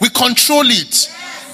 We control it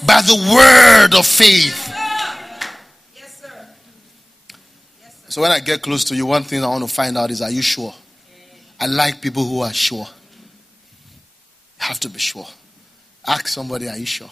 by the word of faith. Yes, sir. Yes, sir. So when I get close to you, one thing I want to find out is are you sure? I like people who are sure. You have to be sure. Ask somebody, are you sure?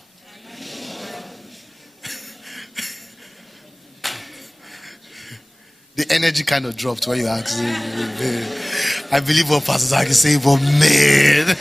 The energy kind of dropped when you asked. I believe what Pastor Zach is saying, but man.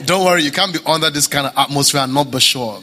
Don't worry, you can't be under this kind of atmosphere and not be sure.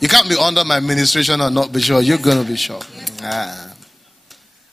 You can't be under my administration and not be sure. You're going to be sure. Ah,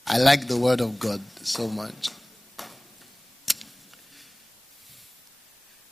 I like the word of God so much.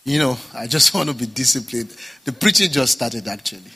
You know, I just want to be disciplined. The preaching just started actually,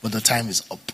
but the time is up.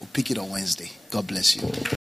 We'll pick it on Wednesday. God bless you.